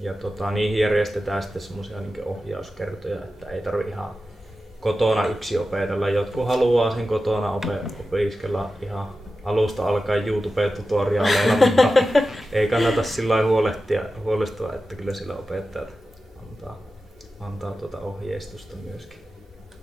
ja tota, niihin järjestetään sitten semmoisia niin ohjauskertoja, että ei tarvi ihan kotona yksi opetella. Jotkut haluaa sen kotona opiskella ihan alusta alkaen YouTube-tutoriaaleilla, mutta ei kannata sillä huolehtia, huolestua, että kyllä sillä opettajat antaa, antaa tuota ohjeistusta myöskin.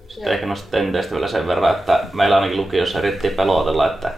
Sitten ehkä noista tenteistä vielä sen verran, että meillä ainakin lukiossa yritettiin pelotella, että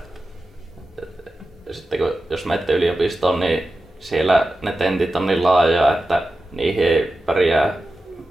sitten kun, jos menette yliopistoon, niin siellä ne tentit on niin laajoja, että niihin ei pärjää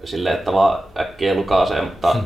silleen, että vaan äkkiä lukaasee, mutta hmm.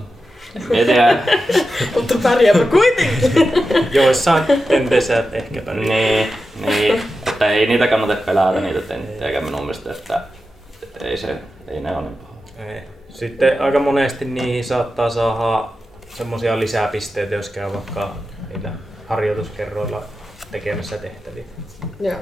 Mietitään. mutta pärjääpä kuitenkin. Joissain tenteissä ehkä pärjää. Niin, niin, että ei niitä kannata pelätä niitä tenttejä minun mielestä, että ei, se, ei ne ole niin paha. Ei. Sitten aika monesti niihin saattaa saada semmoisia lisäpisteitä, jos käy vaikka niillä harjoituskerroilla tekemässä tehtäviä. Joo.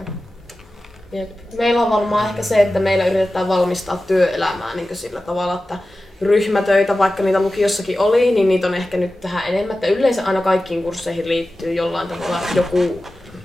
Meillä on varmaan ehkä se, että meillä yritetään valmistaa työelämää niin sillä tavalla, että ryhmätöitä, vaikka niitä lukiossakin oli, niin niitä on ehkä nyt tähän enemmän. Että yleensä aina kaikkiin kursseihin liittyy jollain tavalla joku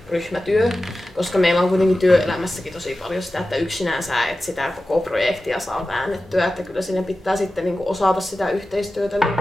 ryhmätyö, koska meillä on kuitenkin työelämässäkin tosi paljon sitä, että yksinään sä et sitä koko projektia saa väännettyä, että kyllä sinne pitää sitten niin osata sitä yhteistyötä, niin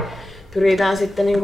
pyritään sitten niin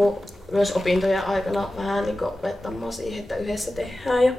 myös opintojen aikana vähän niin opettamaan siihen, että yhdessä tehdään. Ja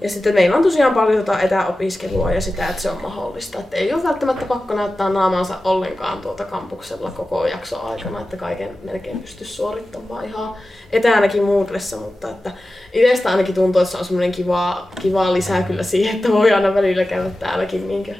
ja sitten meillä on tosiaan paljon tota etäopiskelua ja sitä, että se on mahdollista. Että ei ole välttämättä pakko näyttää naamansa ollenkaan tuota kampuksella koko jakso aikana, että kaiken melkein pystyisi suorittamaan ihan etäänäkin Moodlessa, mutta että itsestä ainakin tuntuu, että se on semmoinen kiva, kiva lisää kyllä siihen, että voi aina välillä käydä täälläkin niin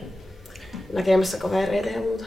näkemässä kavereita ja muuta.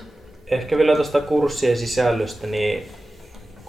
Ehkä vielä tuosta kurssien sisällöstä, niin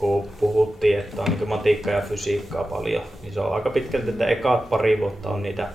kun puhuttiin, että on niin matikkaa ja fysiikkaa paljon, niin se on aika pitkälti, että ekaat pari vuotta on niitä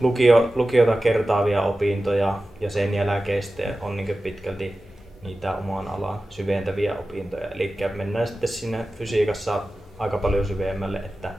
lukio, lukiota kertaavia opintoja ja sen jälkeen sitten on niin pitkälti niitä oman alan syventäviä opintoja. Eli mennään sitten sinne fysiikassa aika paljon syvemmälle, että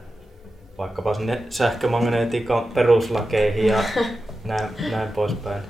vaikkapa sinne sähkömagnetiikan peruslakeihin ja näin, näin poispäin.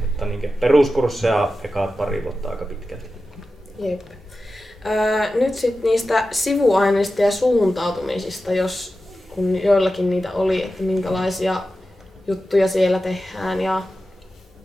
Mutta niin peruskursseja ekaat pari vuotta aika pitkälti. Jep. Öö, nyt sitten niistä sivuaineista ja suuntautumisista, jos kun joillakin niitä oli, että minkälaisia juttuja siellä tehdään ja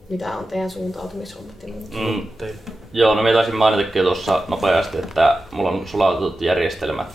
mitä on teidän suuntautumishommat ja muut. Mm, Teille. Joo, no minä taisin mainitakin tuossa nopeasti, että mulla on sulautetut järjestelmät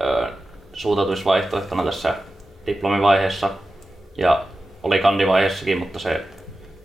ö, suuntautumisvaihtoehtona tässä diplomivaiheessa ja oli kandivaiheessakin, mutta se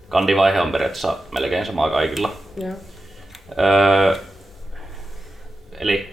kandivaihe on periaatteessa melkein sama kaikilla. Joo. Öö, eli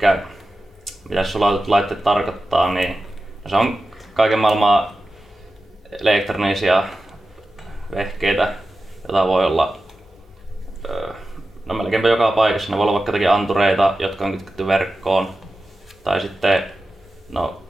mitä sulautetut laitteet tarkoittaa, niin no se on kaiken maailman elektronisia vehkeitä, joita voi olla no melkeinpä joka paikassa. Ne voi olla vaikka jotakin antureita, jotka on kytketty verkkoon. Tai sitten, no,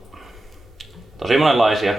tosi monenlaisia.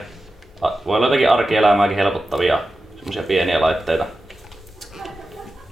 Voi olla jotakin arkielämääkin helpottavia semmoisia pieniä laitteita.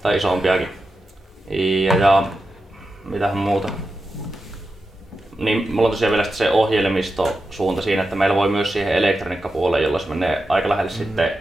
Tai isompiakin. Ja, ja mitähän muuta. Niin mulla on tosiaan vielä se ohjelmistosuunta siinä, että meillä voi myös siihen elektroniikkapuolelle, jolloin se menee aika lähelle mm. sitten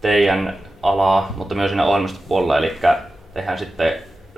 teidän alaa, mutta myös siinä ohjelmistopuolella, eli tehdään sitten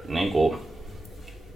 niin kuin,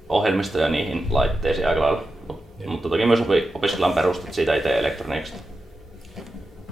ohjelmistoja niihin laitteisiin aika lailla. Mut, mutta toki myös opi, opiskellaan perustat siitä itse elektroniikasta.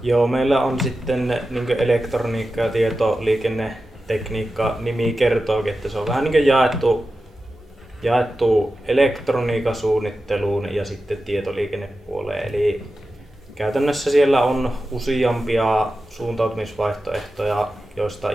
Joo, meillä on sitten niin elektroniikka ja tietoliikennetekniikka nimi kertookin, että se on vähän niin jaettu, jaettu elektroniikasuunnitteluun ja sitten tietoliikennepuoleen. Eli käytännössä siellä on useampia suuntautumisvaihtoehtoja, joista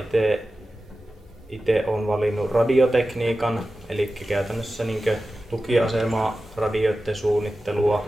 itse olen valinnut radiotekniikan, eli käytännössä niin tukiasema radioiden suunnittelua.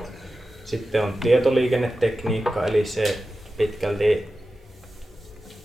Sitten on tietoliikennetekniikka, eli se pitkälti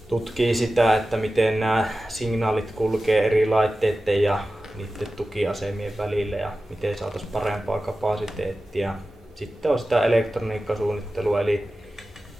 tutkii sitä, että miten nämä signaalit kulkee eri laitteiden ja niiden tukiasemien välillä ja miten saataisiin parempaa kapasiteettia. Sitten on sitä elektroniikkasuunnittelua, eli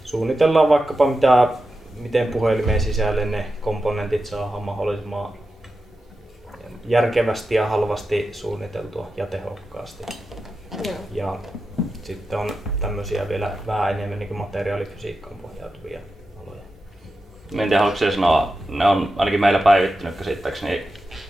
suunnitellaan vaikkapa mitä, miten puhelimeen sisälle ne komponentit saadaan mahdollisimman järkevästi ja halvasti suunniteltua ja tehokkaasti. Joo. Ja sitten on tämmöisiä vielä vähän enemmän niin materiaalifysiikkaan pohjautuvia aloja. Mä en tiedä, haluatko sanoa, ne on ainakin meillä päivittynyt käsittääkseni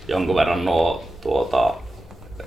jonkun verran nuo tuota,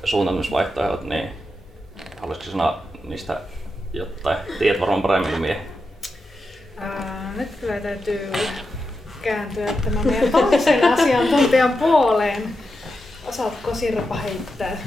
suuntautumisvaihtoehdot, niin haluaisitko sanoa niistä jotain? Tiedät varmaan paremmin kuin mie. Ää, nyt kyllä täytyy kääntyä tämän meidän toisen asiantuntijan puoleen. Osaatko Sirpa heittää?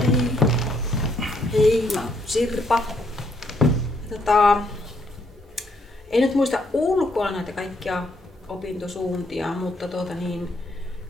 Hei. Hei, mä oon Sirpa. Tota, en nyt muista ulkoa näitä kaikkia opintosuuntia, mutta tuota niin,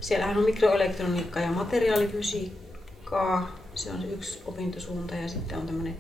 siellähän on mikroelektroniikkaa ja materiaalifysiikkaa. Se on yksi opintosuunta ja sitten on tämmöinen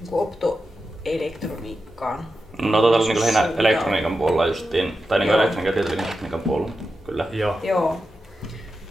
niin optoelektroniikkaan. No tota oli niin lähinnä elektroniikan puolella justiin, tai niin elektroniikan ja tietoliikennetekniikan puolella, kyllä. Joo. Joo.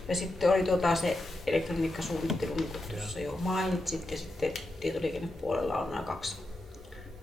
Ja sitten oli tuota se elektroniikkasuunnittelu, niin kuin tuossa jo mainitsit, ja sitten tietoliikennepuolella on nämä kaksi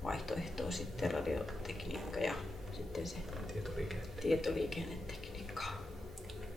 vaihtoehtoa, sitten radiotekniikka ja sitten se tietoliikennetekniikka.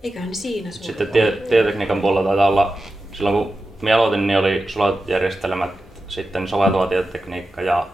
Eiköhän ne siinä suurin Sitten tie- tietotekniikan puolella taitaa olla, silloin kun minä aloitin, niin oli sulatut järjestelmät, sitten soveltuva tietotekniikka ja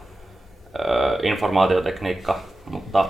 ö, informaatiotekniikka, mutta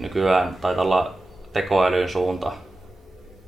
nykyään taitaa olla tekoälyn suunta.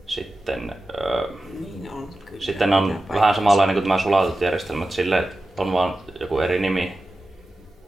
Sitten, ö, Niin on, kyllä. sitten on vähän paikkansa. samanlainen kuin tämä sulatut järjestelmät silleen, että on vaan joku eri nimi,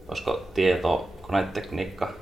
olisiko tietokonetekniikka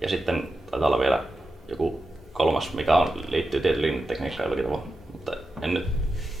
ja sitten taitaa olla vielä joku kolmas, mikä on, liittyy tietoliikennetekniikkaan jollakin tavalla, mutta en nyt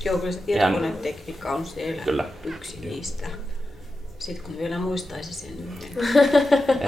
Joo, kyllä se tietokonetekniikka on siellä Kyllä. yksi niistä. Sitten kun vielä muistaisi sen yhden.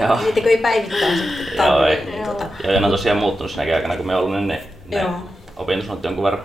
Joo. Niitä kun ei päivittäin sitten Joo, tarvitse, ei. niin tota, Ja ne on tosiaan muuttunut siinä aikana, kun me ollut ne, ne Joo. opintosuunnat jonkun verran.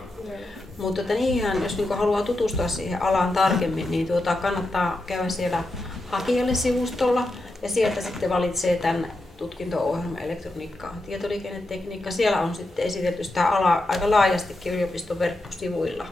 Mutta tota, niinhän, jos niinku haluaa tutustua siihen alaan tarkemmin, niin tuota, kannattaa käydä siellä hakijalle sivustolla ja sieltä sitten valitsee tämän tutkinto-ohjelma elektroniikka ja tietoliikennetekniikka. Siellä on sitten esitelty sitä alaa aika laajastikin yliopiston verkkosivuilla.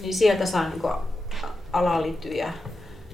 Niin sieltä saa niinku alaan liittyviä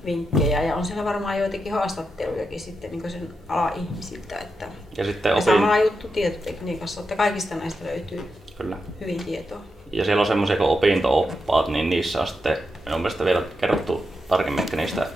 vinkkejä ja on siellä varmaan joitakin haastattelujakin sitten niin sen ala-ihmisiltä. Että Ja sitten opin, sama juttu tietotekniikassa, että kaikista näistä löytyy kyllä. hyvin tietoa. Ja siellä on semmoisia kuin opinto-oppaat, niin niissä on sitten minun mielestä vielä kerrottu tarkemmin ehkä niistä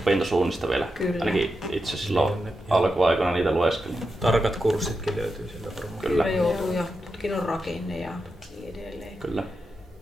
opintosuunnista vielä. Kyllä. Ainakin itse silloin alkuaikoina niitä lueskelin. Tarkat kurssitkin löytyy sieltä varmaan. Kyllä. Kyllä joutuu ja tutkinnon rakenne ja niin edelleen. Kyllä.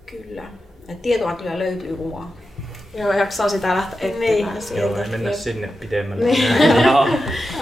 Kyllä. Et tietoa kyllä löytyy kuvaa. Joo, jaksaa sitä lähteä etsimään Niin. sieltä. Joo, ei mennä Jep. sinne pidemmälle. Niin. Joo,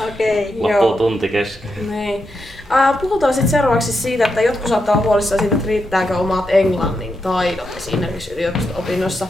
Okei. loppuu Joo. tunti kesken. Niin. Uh, puhutaan sitten seuraavaksi siitä, että jotkut saattaa olla huolissaan siitä, että riittääkö omat englannin taidot esimerkiksi yliopisto-opinnoissa.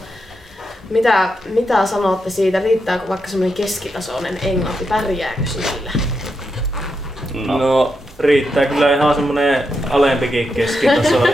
Mitä, mitä sanotte siitä, riittääkö vaikka semmoinen keskitasoinen englanti, pärjääkö sillä? No, No riittää kyllä ihan semmonen alempikin keskitaso.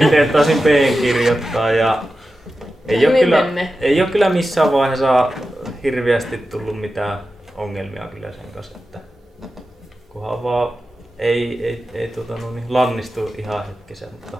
Itse taisin B kirjoittaa ja ei ole, Hyvin kyllä, menne. ei ole kyllä missään vaiheessa hirveästi tullut mitään ongelmia kyllä sen kanssa, että kunhan vaan ei, ei, ei tota, no niin, lannistu ihan hetkessä, mutta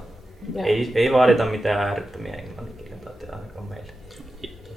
ei, ei vaadita mitään äärettömiä englanninkielen taitoja ainakaan meille.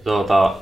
Tuota,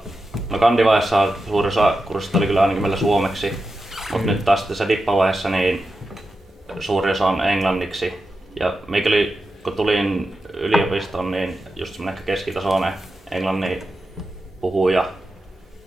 no kandivaiheessa suurin osa kurssista oli kyllä ainakin meillä suomeksi, mutta nyt taas tässä dippavaiheessa niin suuri osa on englanniksi. Ja mikäli kun tulin yliopistoon, niin just semmoinen ehkä keskitasoinen englannin puhuja,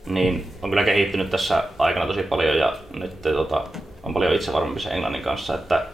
niin on kyllä kehittynyt tässä aikana tosi paljon ja nyt tota, on paljon itsevarmempi sen englannin kanssa, että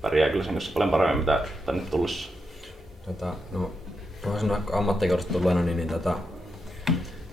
pärjää kyllä sen kanssa paljon paremmin mitä tänne tullessa. Tota, no, voin sanoa, kun ammattikoulusta tulleena, niin, niin tota,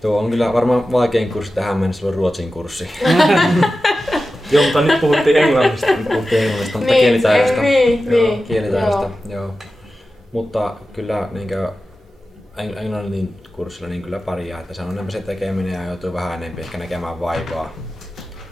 tuo on kyllä varmaan vaikein kurssi tähän mennessä on ruotsin kurssi. Joo, mutta nyt puhuttiin englannista. Puhuttiin englannista, mutta Niin, kielitaidosta. niin, joo, niin, kielitaidosta, joo. Mutta kyllä niinkö, eng- englannin kurssilla niin kyllä pärjää, että se on enemmän se tekeminen ja joutuu vähän enemmän ehkä näkemään vaivaa,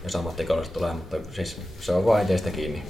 jos ammattikoulusta tulee, mutta siis se on vain teistä kiinni.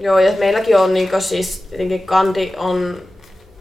Joo, ja meilläkin on niin siis tietenkin kandi on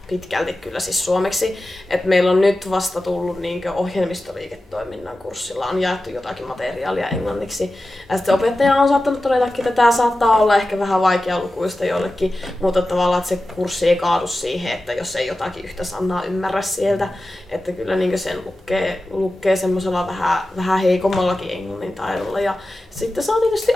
pitkälti kyllä siis suomeksi. Et meillä on nyt vasta tullut niin ohjelmistoliiketoiminnan kurssilla, on jaettu jotakin materiaalia englanniksi. Ja sitten opettaja on saattanut todetakin, että tämä saattaa olla ehkä vähän vaikea lukuista jollekin, mutta tavallaan että se kurssi ei kaadu siihen, että jos ei jotakin yhtä sanaa ymmärrä sieltä, että kyllä niin sen lukee, lukee semmoisella vähän, vähän heikommallakin englannin taidolla. Ja sitten saa tietysti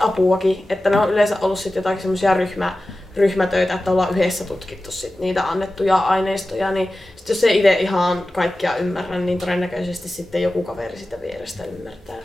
apuakin, että ne on yleensä ollut sitten jotakin semmoisia ryhmä, ryhmätöitä, että ollaan yhdessä tutkittu sit niitä annettuja aineistoja, niin sit jos ei itse ihan kaikkia ymmärrä, niin todennäköisesti sitten joku kaveri sitä vierestä ymmärtää.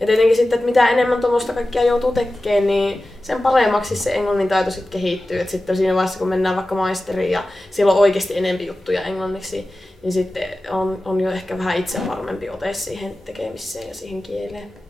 Ja tietenkin sitten, että mitä enemmän tuommoista kaikkia joutuu tekemään, niin sen paremmaksi se englannin taito sitten kehittyy. Et sitten siinä vaiheessa, kun mennään vaikka maisteriin ja siellä on oikeasti enempi juttuja englanniksi, niin sitten on, on jo ehkä vähän itse varmempi ote siihen tekemiseen ja siihen kieleen.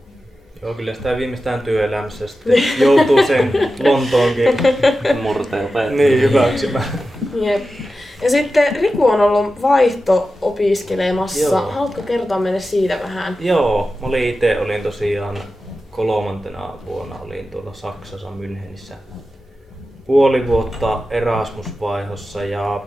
Joo, kyllä sitä viimeistään työelämässä sitten joutuu sen Lontoonkin Murteen niin hyväksymään. Jep. Ja sitten Riku on ollut vaihto-opiskelemassa. Joo. Haluatko kertoa meille siitä vähän? Joo, mä olin itse olin tosiaan kolmantena vuonna olin tuolla Saksassa Münchenissä puoli vuotta Erasmus-vaihossa ja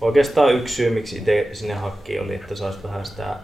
oikeastaan yksi syy miksi itse sinne hakki oli, että saisi vähän sitä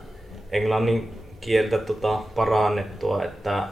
englannin kieltä tota, parannettua, että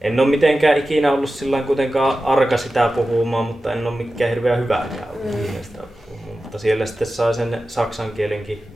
en ole mitenkään ikinä ollut sillä kuitenkaan arka sitä puhumaan, mutta en ole mikään hirveän hyvääkään ollut mm. sitä puhumaan. Mutta siellä sitten sai sen saksan kielenkin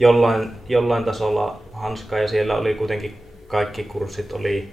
jollain, jollain tasolla hanskaa ja siellä oli kuitenkin kaikki kurssit oli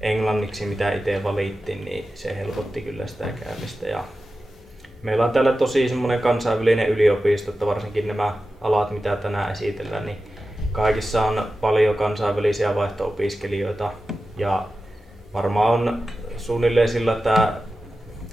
englanniksi, mitä itse valittiin, niin se helpotti kyllä sitä käymistä. Ja meillä on täällä tosi semmoinen kansainvälinen yliopisto, että varsinkin nämä alat, mitä tänään esitellään, niin kaikissa on paljon kansainvälisiä vaihto-opiskelijoita ja varmaan on suunnilleen sillä, että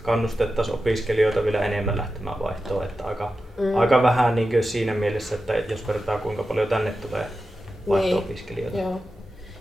kannustettaisiin opiskelijoita vielä enemmän lähtemään vaihtoon, että aika, mm. aika vähän niin siinä mielessä, että jos vertaa kuinka paljon tänne tulee vaihto-opiskelijoita. Joo.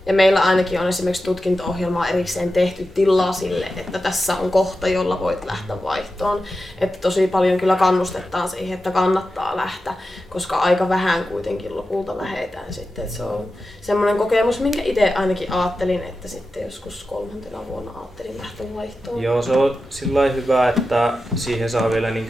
Ja meillä ainakin on esimerkiksi tutkinto-ohjelmaa erikseen tehty tilaa sille, että tässä on kohta, jolla voit lähteä vaihtoon. Että tosi paljon kyllä kannustetaan siihen, että kannattaa lähteä, koska aika vähän kuitenkin lopulta lähetään sitten. Se on semmoinen kokemus, minkä itse ainakin ajattelin, että sitten joskus kolmantena vuonna ajattelin lähteä vaihtoon. Joo, se on sillä hyvä, että siihen saa vielä niin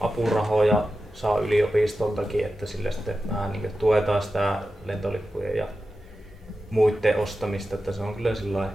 apurahoja saa yliopistoltakin, että sillä sitten vähän niin tuetaan sitä lentolippujen ja muiden ostamista, että se on kyllä sillä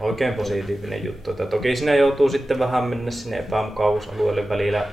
oikein positiivinen juttu. Että toki sinne joutuu sitten vähän mennä sinne epämukavuusalueelle välillä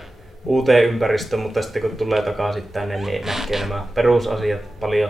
uuteen ympäristöön, mutta sitten kun tulee takaisin tänne, niin näkee nämä perusasiat paljon,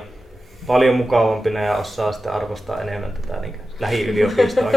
paljon mukavampina ja osaa sitten arvostaa enemmän tätä niin lähiyliopistoa,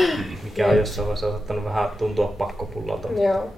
mikä on jossain vaiheessa saattanut vähän tuntua pakkopullalta. Joo.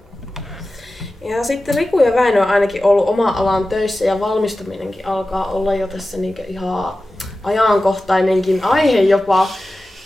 Ja sitten Riku ja Väinö on ainakin ollut oma alan töissä ja valmistuminenkin alkaa olla jo tässä niin ihan ajankohtainenkin aihe jopa.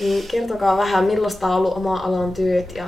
Niin kertokaa vähän, millaista on ollut oma alan työt ja,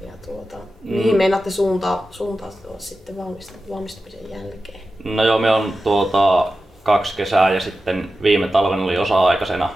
ja tuota, mihin meinaatte suuntaa, suuntautua sitten valmist- valmistumisen jälkeen? No joo, me on tuota kaksi kesää ja sitten viime talven oli osa-aikaisena.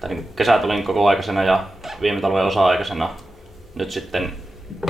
Tai niin kesät olin koko aikaisena ja viime talven osa-aikaisena. Nyt sitten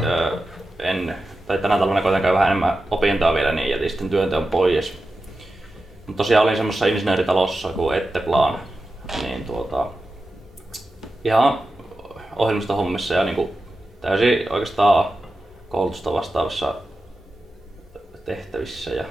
öö, en, tai tänä talvena käydä vähän enemmän opintoa vielä, niin jätin sitten työnteon pois. Mutta tosiaan olin semmoisessa insinööritalossa kuin Etteplan, niin tuota, ihan ohjelmistohommissa ja niin kuin täysin oikeastaan koulutusta vastaavissa tehtävissä. Ja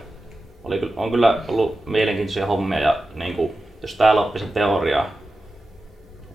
oli, on kyllä ollut mielenkiintoisia hommia ja niin kuin, jos täällä oppisi teoriaa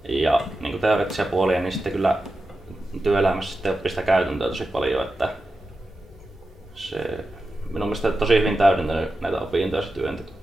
ja niin kuin teoreettisia puolia, niin sitten kyllä työelämässä sitten oppii sitä käytäntöä tosi paljon, että se minun mielestä tosi hyvin täydentänyt näitä opintoja se työnteko.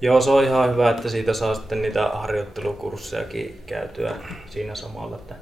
Joo, se on ihan hyvä, että siitä saa sitten niitä harjoittelukurssejakin käytyä siinä samalla. Että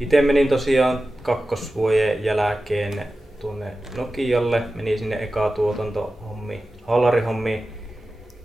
itse menin tosiaan kakkosvuoden jälkeen tuonne Nokialle, menin sinne eka tuotantohommi, hallarihommi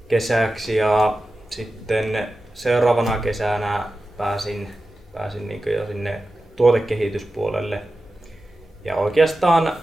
kesäksi ja sitten seuraavana kesänä pääsin, pääsin niin jo sinne tuotekehityspuolelle. Ja oikeastaan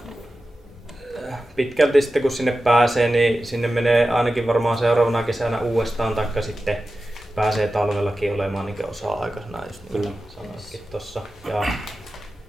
pitkälti sitten kun sinne pääsee, niin sinne menee ainakin varmaan seuraavana kesänä uudestaan, taikka sitten pääsee talvellakin olemaan niin osa-aikaisena, just niin kuin sanoitkin tuossa. Ja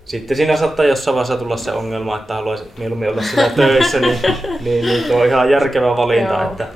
sitten siinä saattaa jossain vaiheessa tulla se ongelma, että haluaisi mieluummin olla siinä töissä, niin, niin, niin tuo on ihan järkevä valinta, Joo. että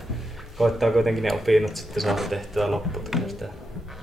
koittaa kuitenkin ne opinnot sitten saada tehtyä lopputyöstä.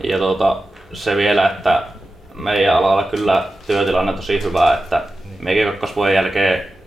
Ja tuota, se vielä, että meidän alalla kyllä työtilanne on tosi hyvä, että mekin kakkosvuoden jälkeen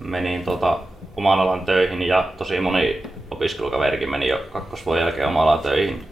menin tuota, oman alan töihin ja tosi moni opiskelukaverikin meni jo kakkosvuoden jälkeen oman alan töihin.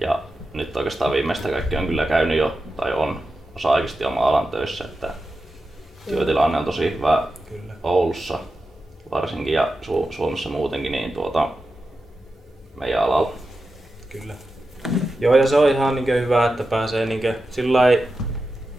Ja nyt oikeastaan viimeistä kaikki on kyllä käynyt jo tai on osa-aikaisesti oman alan töissä, että työtilanne on tosi hyvä Kyllä. Oulussa varsinkin ja Su- Suomessa muutenkin niin tuota, meidän alalla. Kyllä. Joo, ja se on ihan niin hyvä, että pääsee niin sillä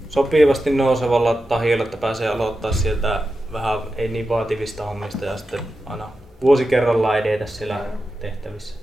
sopivasti nousevalla tahilla, että pääsee aloittaa sieltä vähän ei niin vaativista hommista ja sitten aina vuosi kerrallaan edetä siellä tehtävissä.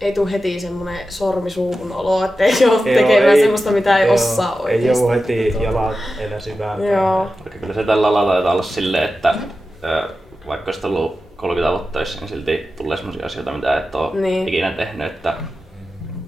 Ei tule heti semmoinen sormi suuhun olo, että ei ole Joo, tekemään semmoista, mitä ei joo, osaa oikeasti. Ei joudu heti jalat edellä syvään. Joo. Kyllä se tällä alalla taitaa olla silleen, että vaikka olisit ollut 30 vuotta töissä, niin silti tulee sellaisia asioita, mitä et ole Niin. niin. ikinä tehnyt. Että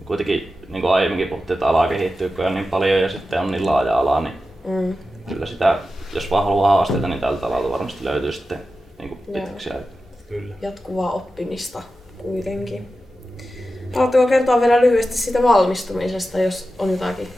kuitenkin, niin kuin aiemminkin puhuttiin, että ala kehittyy kun on niin paljon ja sitten on niin laaja ala, niin Mm. kyllä sitä, jos vaan haluaa haasteita, niin tältä alalta varmasti löytyy sitten niin kuin pitkäksi. Kyllä. Jatkuvaa oppimista kuitenkin. Haluatteko kertoa vielä lyhyesti siitä valmistumisesta, jos on jotakin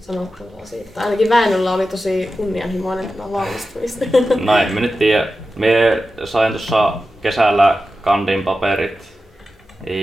sanottavaa siitä? Tai ainakin Väinöllä oli tosi kunnianhimoinen tämä valmistumista. No en mä nyt tiedä. Mie sain tuossa kesällä kandin paperit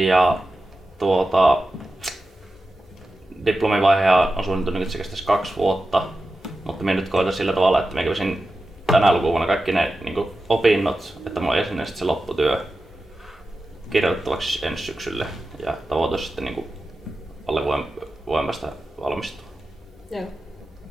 ja tuota, diplomivaihe on suunniteltu, kestäisi kaksi vuotta, mutta minä nyt koitan sillä tavalla, että minä kävisin tänä lukuvuonna kaikki ne niin opinnot, että mulla olisi sitten se lopputyö kirjoitettavaksi ensi syksylle ja tavoite sitten niin alle vuoden, vuoden päästä valmistua. Joo.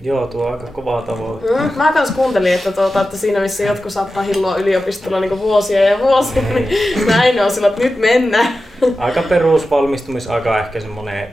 Joo, tuo on aika kovaa tavoite. Mm, mä kans kuuntelin, että, tuota, että siinä missä jotkut saattaa hilloa yliopistolla niin vuosia ja vuosia, niin näin on sillä, että nyt mennään. Aika perusvalmistumisaika ehkä semmonen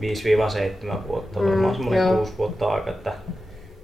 5-7 vuotta, varmaan Mm, semmonen joo. 6 vuotta aika. Että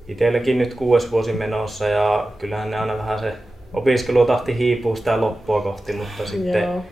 itselläkin nyt kuudes vuosi menossa ja kyllähän ne aina vähän se opiskelutahti hiipuu sitä loppua kohti, mutta sitten, Joo.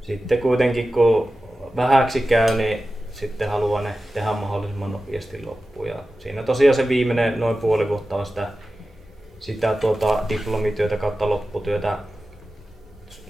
sitten kuitenkin kun vähäksi käy, niin sitten haluaa ne tehdä mahdollisimman nopeasti loppuun. Ja siinä tosiaan se viimeinen noin puoli vuotta on sitä, sitä tuota diplomityötä kautta lopputyötä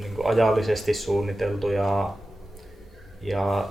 niin kuin ajallisesti suunniteltu ja, ja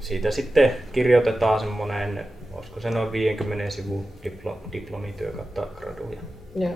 siitä sitten kirjoitetaan semmoinen, olisiko se noin 50 sivun diplo, diplomityö kautta graduja. Joo.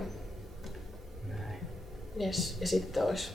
Näin. Yes. Ja sitten olisi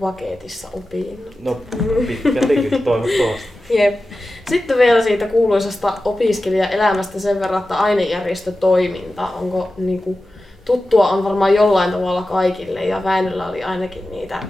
paketissa opinnot. No pitkälti kyllä toivottavasti. Jep. Sitten vielä siitä kuuluisasta opiskelijaelämästä sen verran, että ainejärjestötoiminta, onko niinku, tuttua on varmaan jollain tavalla kaikille ja Väinöllä oli ainakin niitä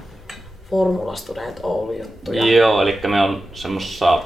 Formula Student Oulu juttuja. Joo, eli me on semmoisessa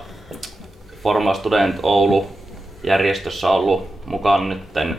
Formula Student Oulu järjestössä ollut mukaan nytten,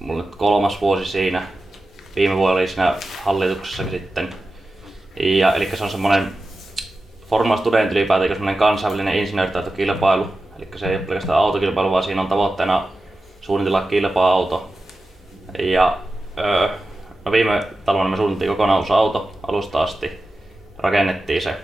mulla nyt kolmas vuosi siinä. Viime vuonna oli siinä hallituksessa sitten. Ja, eli se on semmoinen Formula Student ylipäätään semmoinen kansainvälinen insinööritaitokilpailu. Eli se ei ole pelkästään autokilpailu, vaan siinä on tavoitteena suunnitella kilpa-auto. Ja öö, no viime talvena me suunnittiin kokonaan uusi auto alusta asti. Rakennettiin se.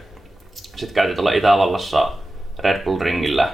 Sitten käytiin tuolla Itävallassa Red Bull Ringillä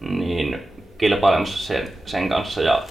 niin kilpailemassa sen, sen kanssa ja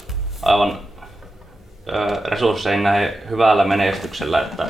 aivan ö, resursseihin näin hyvällä menestyksellä, että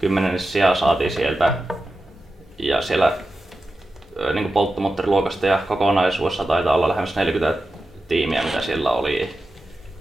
kymmenennen sijaa saatiin sieltä ja siellä ö, niin polttomoottoriluokasta ja kokonaisuudessa taitaa olla lähemmäs 40 tiimiä, mitä siellä oli.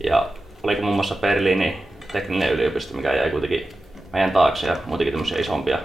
Ja oliko muun muassa Berliini tekninen yliopisto, mikä jäi kuitenkin meidän taakse ja muutenkin tämmöisiä isompia,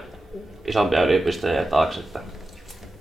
isompia yliopistoja taakse. Että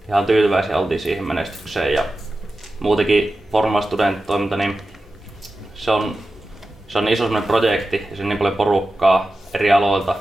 ihan tyytyväisiä oltiin siihen menestykseen ja muutenkin Forma Student toiminta, niin se on, se on niin iso semmoinen projekti ja siinä on niin paljon porukkaa eri aloilta,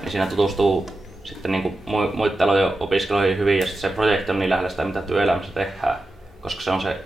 niin siinä tutustuu sitten niin kuin muiden alojen opiskelijoihin hyvin ja sitten se projekti on niin lähellä sitä, mitä työelämässä tehdään, koska se on se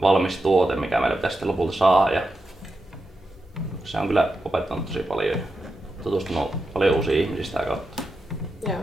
valmis tuote, mikä meillä pitäisi sitten lopulta saada. Ja se on kyllä opettanut tosi paljon ja tutustunut paljon uusia ihmisiä sitä kautta. Joo.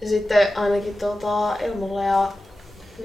Ja sitten ainakin tuota, Elmolla ja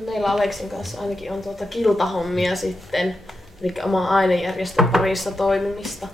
meillä Aleksin kanssa ainakin on tuota kiltahommia sitten, eli oma ainejärjestön parissa toimimista.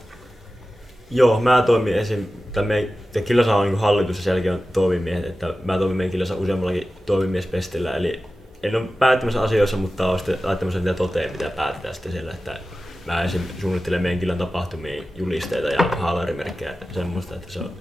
Joo, mä toimin esim. Tai me, Killasa on niin hallitus ja on toimimiehet, että mä toimin meidän Killasa useammallakin toimimiespestillä, eli en ole päättämässä asioissa, mutta olen sitten laittamassa niitä toteen, mitä päätetään sitten siellä, että mä esim. suunnittelen meidän Killan tapahtumiin julisteita ja haalarimerkkejä ja semmoista, että se on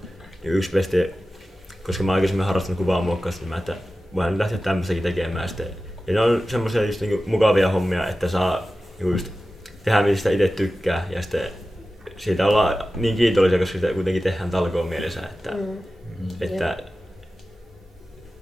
yksi pesti, koska mä aikaisemmin harrastanut kuvaa muokkausta, niin mä, että voin lähteä tämmöistäkin tekemään sitten ja ne on semmoisia just niinku mukavia hommia, että saa just tehdä mistä itse tykkää ja sitten siitä ollaan niin kiitollisia, koska sitä kuitenkin tehdään talkoon mielessä. Että, mm. että,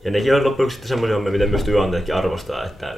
ja nekin on loppujen sitten semmoisia hommia, mitä myös työnantajatkin arvostaa. Että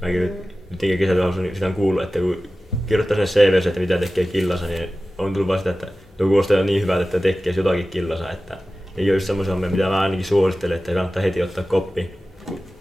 mäkin mm. nyt, nyt kesällä niin sitä on kuullut, että kun kirjoittaa sen CV, että mitä tekee killassa, niin on tullut vasta, että tuo kuulostaa jo niin hyvältä, että tekee jotakin killassa. Että ei ole just semmoisia hommia, mitä mä ainakin suosittelen, että kannattaa heti ottaa koppi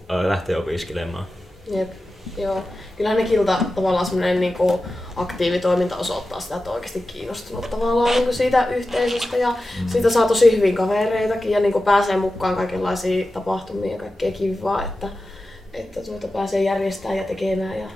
lähteä opiskelemaan. Jep, joo. Kyllähän ne kilta tavallaan semmoinen niin aktiivitoiminta osoittaa sitä, että on oikeasti kiinnostunut tavallaan niin siitä yhteisöstä ja mm. siitä saa tosi hyvin kavereitakin ja niin pääsee mukaan kaikenlaisiin tapahtumiin ja kaikkea kivaa, että, että tuota pääsee järjestämään ja tekemään ja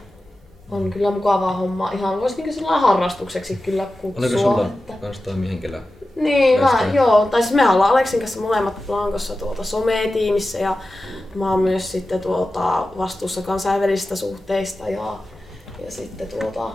on kyllä mukavaa homma. Ihan voisi niin harrastukseksi kyllä kutsua. Oliko sulla että... kans toimii henkilö niin, mä, joo. Tai siis me ollaan Aleksin kanssa molemmat Blankossa tuota some-tiimissä ja mä oon myös sitten tuota vastuussa kansainvälisistä suhteista ja, ja sitten tuota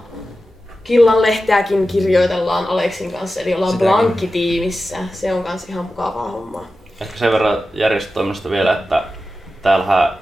Killan lehteäkin kirjoitellaan Aleksin kanssa, eli ollaan Blankki-tiimissä. Se on myös ihan mukavaa hommaa. Ehkä sen verran järjestötoiminnasta vielä, että täällä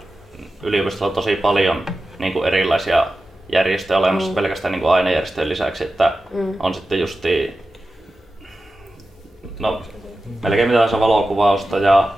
yliopistolla on tosi paljon niin kuin erilaisia järjestöjä olemassa mm. pelkästään niin kuin ainejärjestöjen lisäksi, että mm. on sitten justi no, melkein mitä tahansa valokuvausta ja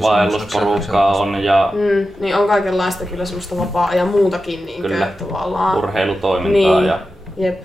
vaellusporukkaa on ja... Mm, niin on kaikenlaista kyllä semmoista vapaa ja muutakin niin kyllä, tavallaan. urheilutoimintaa niin, ja... Jep.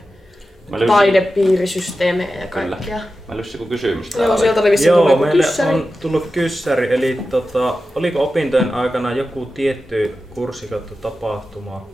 Lyssin... Taidepiirisysteemejä ja kaikkea. Mä lyssin kysymys täällä. Joo, sieltä oli vissiin Joo, meille kyssäri. on tullut kyssäri, eli tota, oliko opintojen aikana joku tietty kurssi tapahtuma,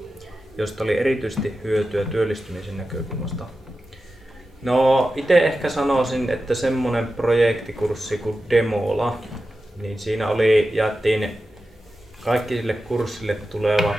josta oli erityisesti hyötyä työllistymisen näkökulmasta? No, itse ehkä sanoisin, että semmoinen projektikurssi kuin Demola, niin siinä oli, jaettiin kaikki sille kurssille tulevat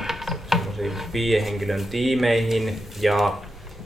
semmoisiin henkilön tiimeihin ja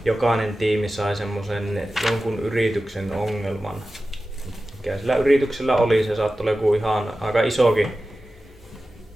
jokainen tiimi sai semmoisen jonkun yrityksen ongelman. Mikä sillä yrityksellä oli, se saattoi olla joku ihan aika isokin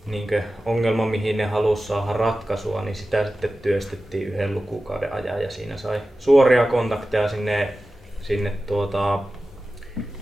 niin ongelma, mihin ne halusi saada ratkaisua, niin sitä sitten työstettiin yhden lukukauden ajan ja siinä sai suoria kontakteja sinne, sinne tuota,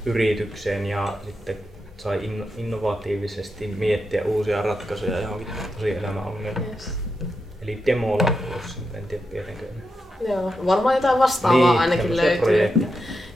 yritykseen ja sitten sai innovatiivisesti miettiä uusia ratkaisuja johonkin tosi elämäongelmiin. Yes. Eli demolla, en tiedä tietenkö. Joo, varmaan jotain vastaavaa niin, ainakin löytyy. Projekti.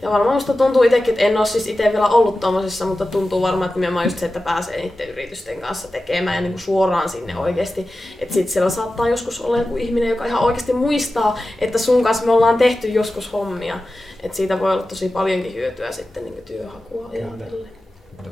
Ja varmaan musta tuntuu itsekin, että en ole siis itse vielä ollut tuommoisissa, mutta tuntuu varmaan, että nimenomaan just se, että pääsee niiden yritysten kanssa tekemään ja niin kuin suoraan sinne oikeasti. Että sitten siellä saattaa joskus olla joku ihminen, joka ihan oikeasti muistaa, että sun kanssa me ollaan tehty joskus hommia. Että siitä voi olla tosi paljonkin hyötyä sitten niin työhakua ajatellen.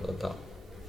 Tota,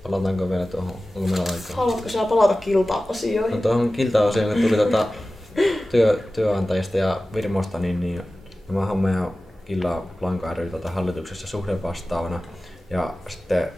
palataanko vielä tuohon? Onko meillä aikaa? Haluatko sinä palata kilta-asioihin? No tuohon kilta-asioihin tuli tota, työ, työnantajista ja Virmosta, niin, niin nämä hommeja Illa Blanco ry tuota hallituksessa suhdevastaavana. Ja sitten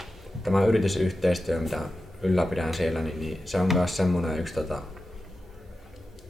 tämä yritysyhteistyö, mitä ylläpidän siellä, niin, niin se on myös semmoinen yksi tota,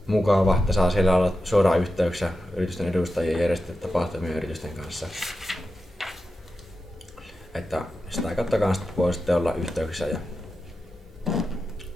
mukava, että saa siellä olla suoraan yhteyksissä yritysten edustajien järjestettä tapahtumien yritysten kanssa. Että sitä kautta kanssa voi sitten olla yhteyksissä ja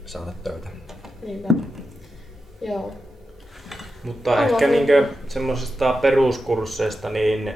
saada töitä. Niinpä. Joo. Mutta Aivan. ehkä niinkö semmoisista peruskursseista niin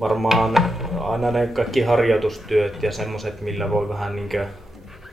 varmaan aina ne kaikki harjoitustyöt ja semmoiset, millä voi vähän niinkö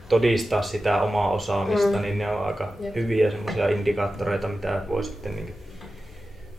todistaa sitä omaa osaamista, Mm. niin ne on aika Jep. hyviä semmoisia indikaattoreita, mitä voi sitten niinkö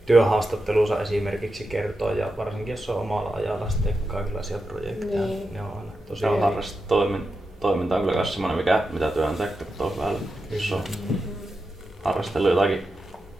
työhaastattelussa esimerkiksi kertoa ja varsinkin jos on omalla ajalla sitten kaikenlaisia projekteja, Niin. ne on aina tosi Se on hyviä. harrastoimin, toiminta on kyllä myös semmoinen, mikä, mitä työnantaja katsoo päälle, jos on harrastellut jotakin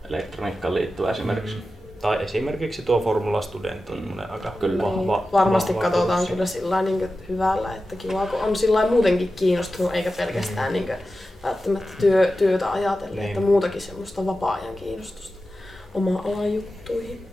elektroniikkaan liittyvää esimerkiksi. Tai esimerkiksi tuo Formula Student on semmoinen aika Kyllä. vahva. Niin, varmasti vahva katsotaan kurssi. kyllä sillä niin hyvällä, että kiva, kun on sillä muutenkin kiinnostunut, eikä pelkästään mm. niin välttämättä työ, työtä ajatellen, Niin. että muutakin semmoista vapaa-ajan kiinnostusta oma alan juttuihin.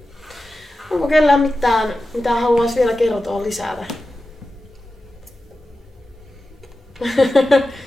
Onko kellään mitään, mitä haluaisi vielä kertoa lisätä?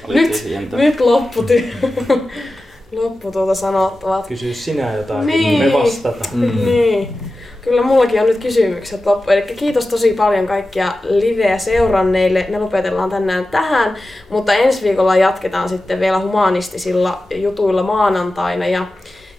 Oli nyt, nyt loppu, ty- loppu tuota sanottavat. Kysy sinä jotain, Niin. niin. me vastata. Mm. Niin. Kyllä mullakin on nyt kysymykset loppu. Eli kiitos tosi paljon kaikkia liveä seuranneille. Me lopetellaan tänään tähän, mutta ensi viikolla jatketaan sitten vielä humanistisilla jutuilla maanantaina. Ja,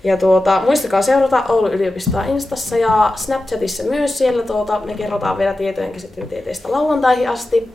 ja tuota, muistakaa seurata Oulun yliopistoa Instassa ja Snapchatissa myös. Siellä tuota, me kerrotaan vielä tietojen käsittelytieteistä lauantaihin asti.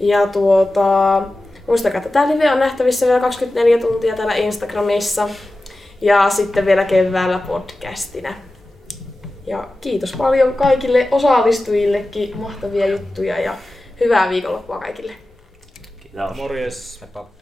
Ja tuota, muistakaa, että tämä live on nähtävissä vielä 24 tuntia täällä Instagramissa. Ja sitten vielä keväällä podcastina. Ja kiitos paljon kaikille osallistujillekin, mahtavia juttuja ja hyvää viikonloppua kaikille. Kiitos. Morjes. Heippa.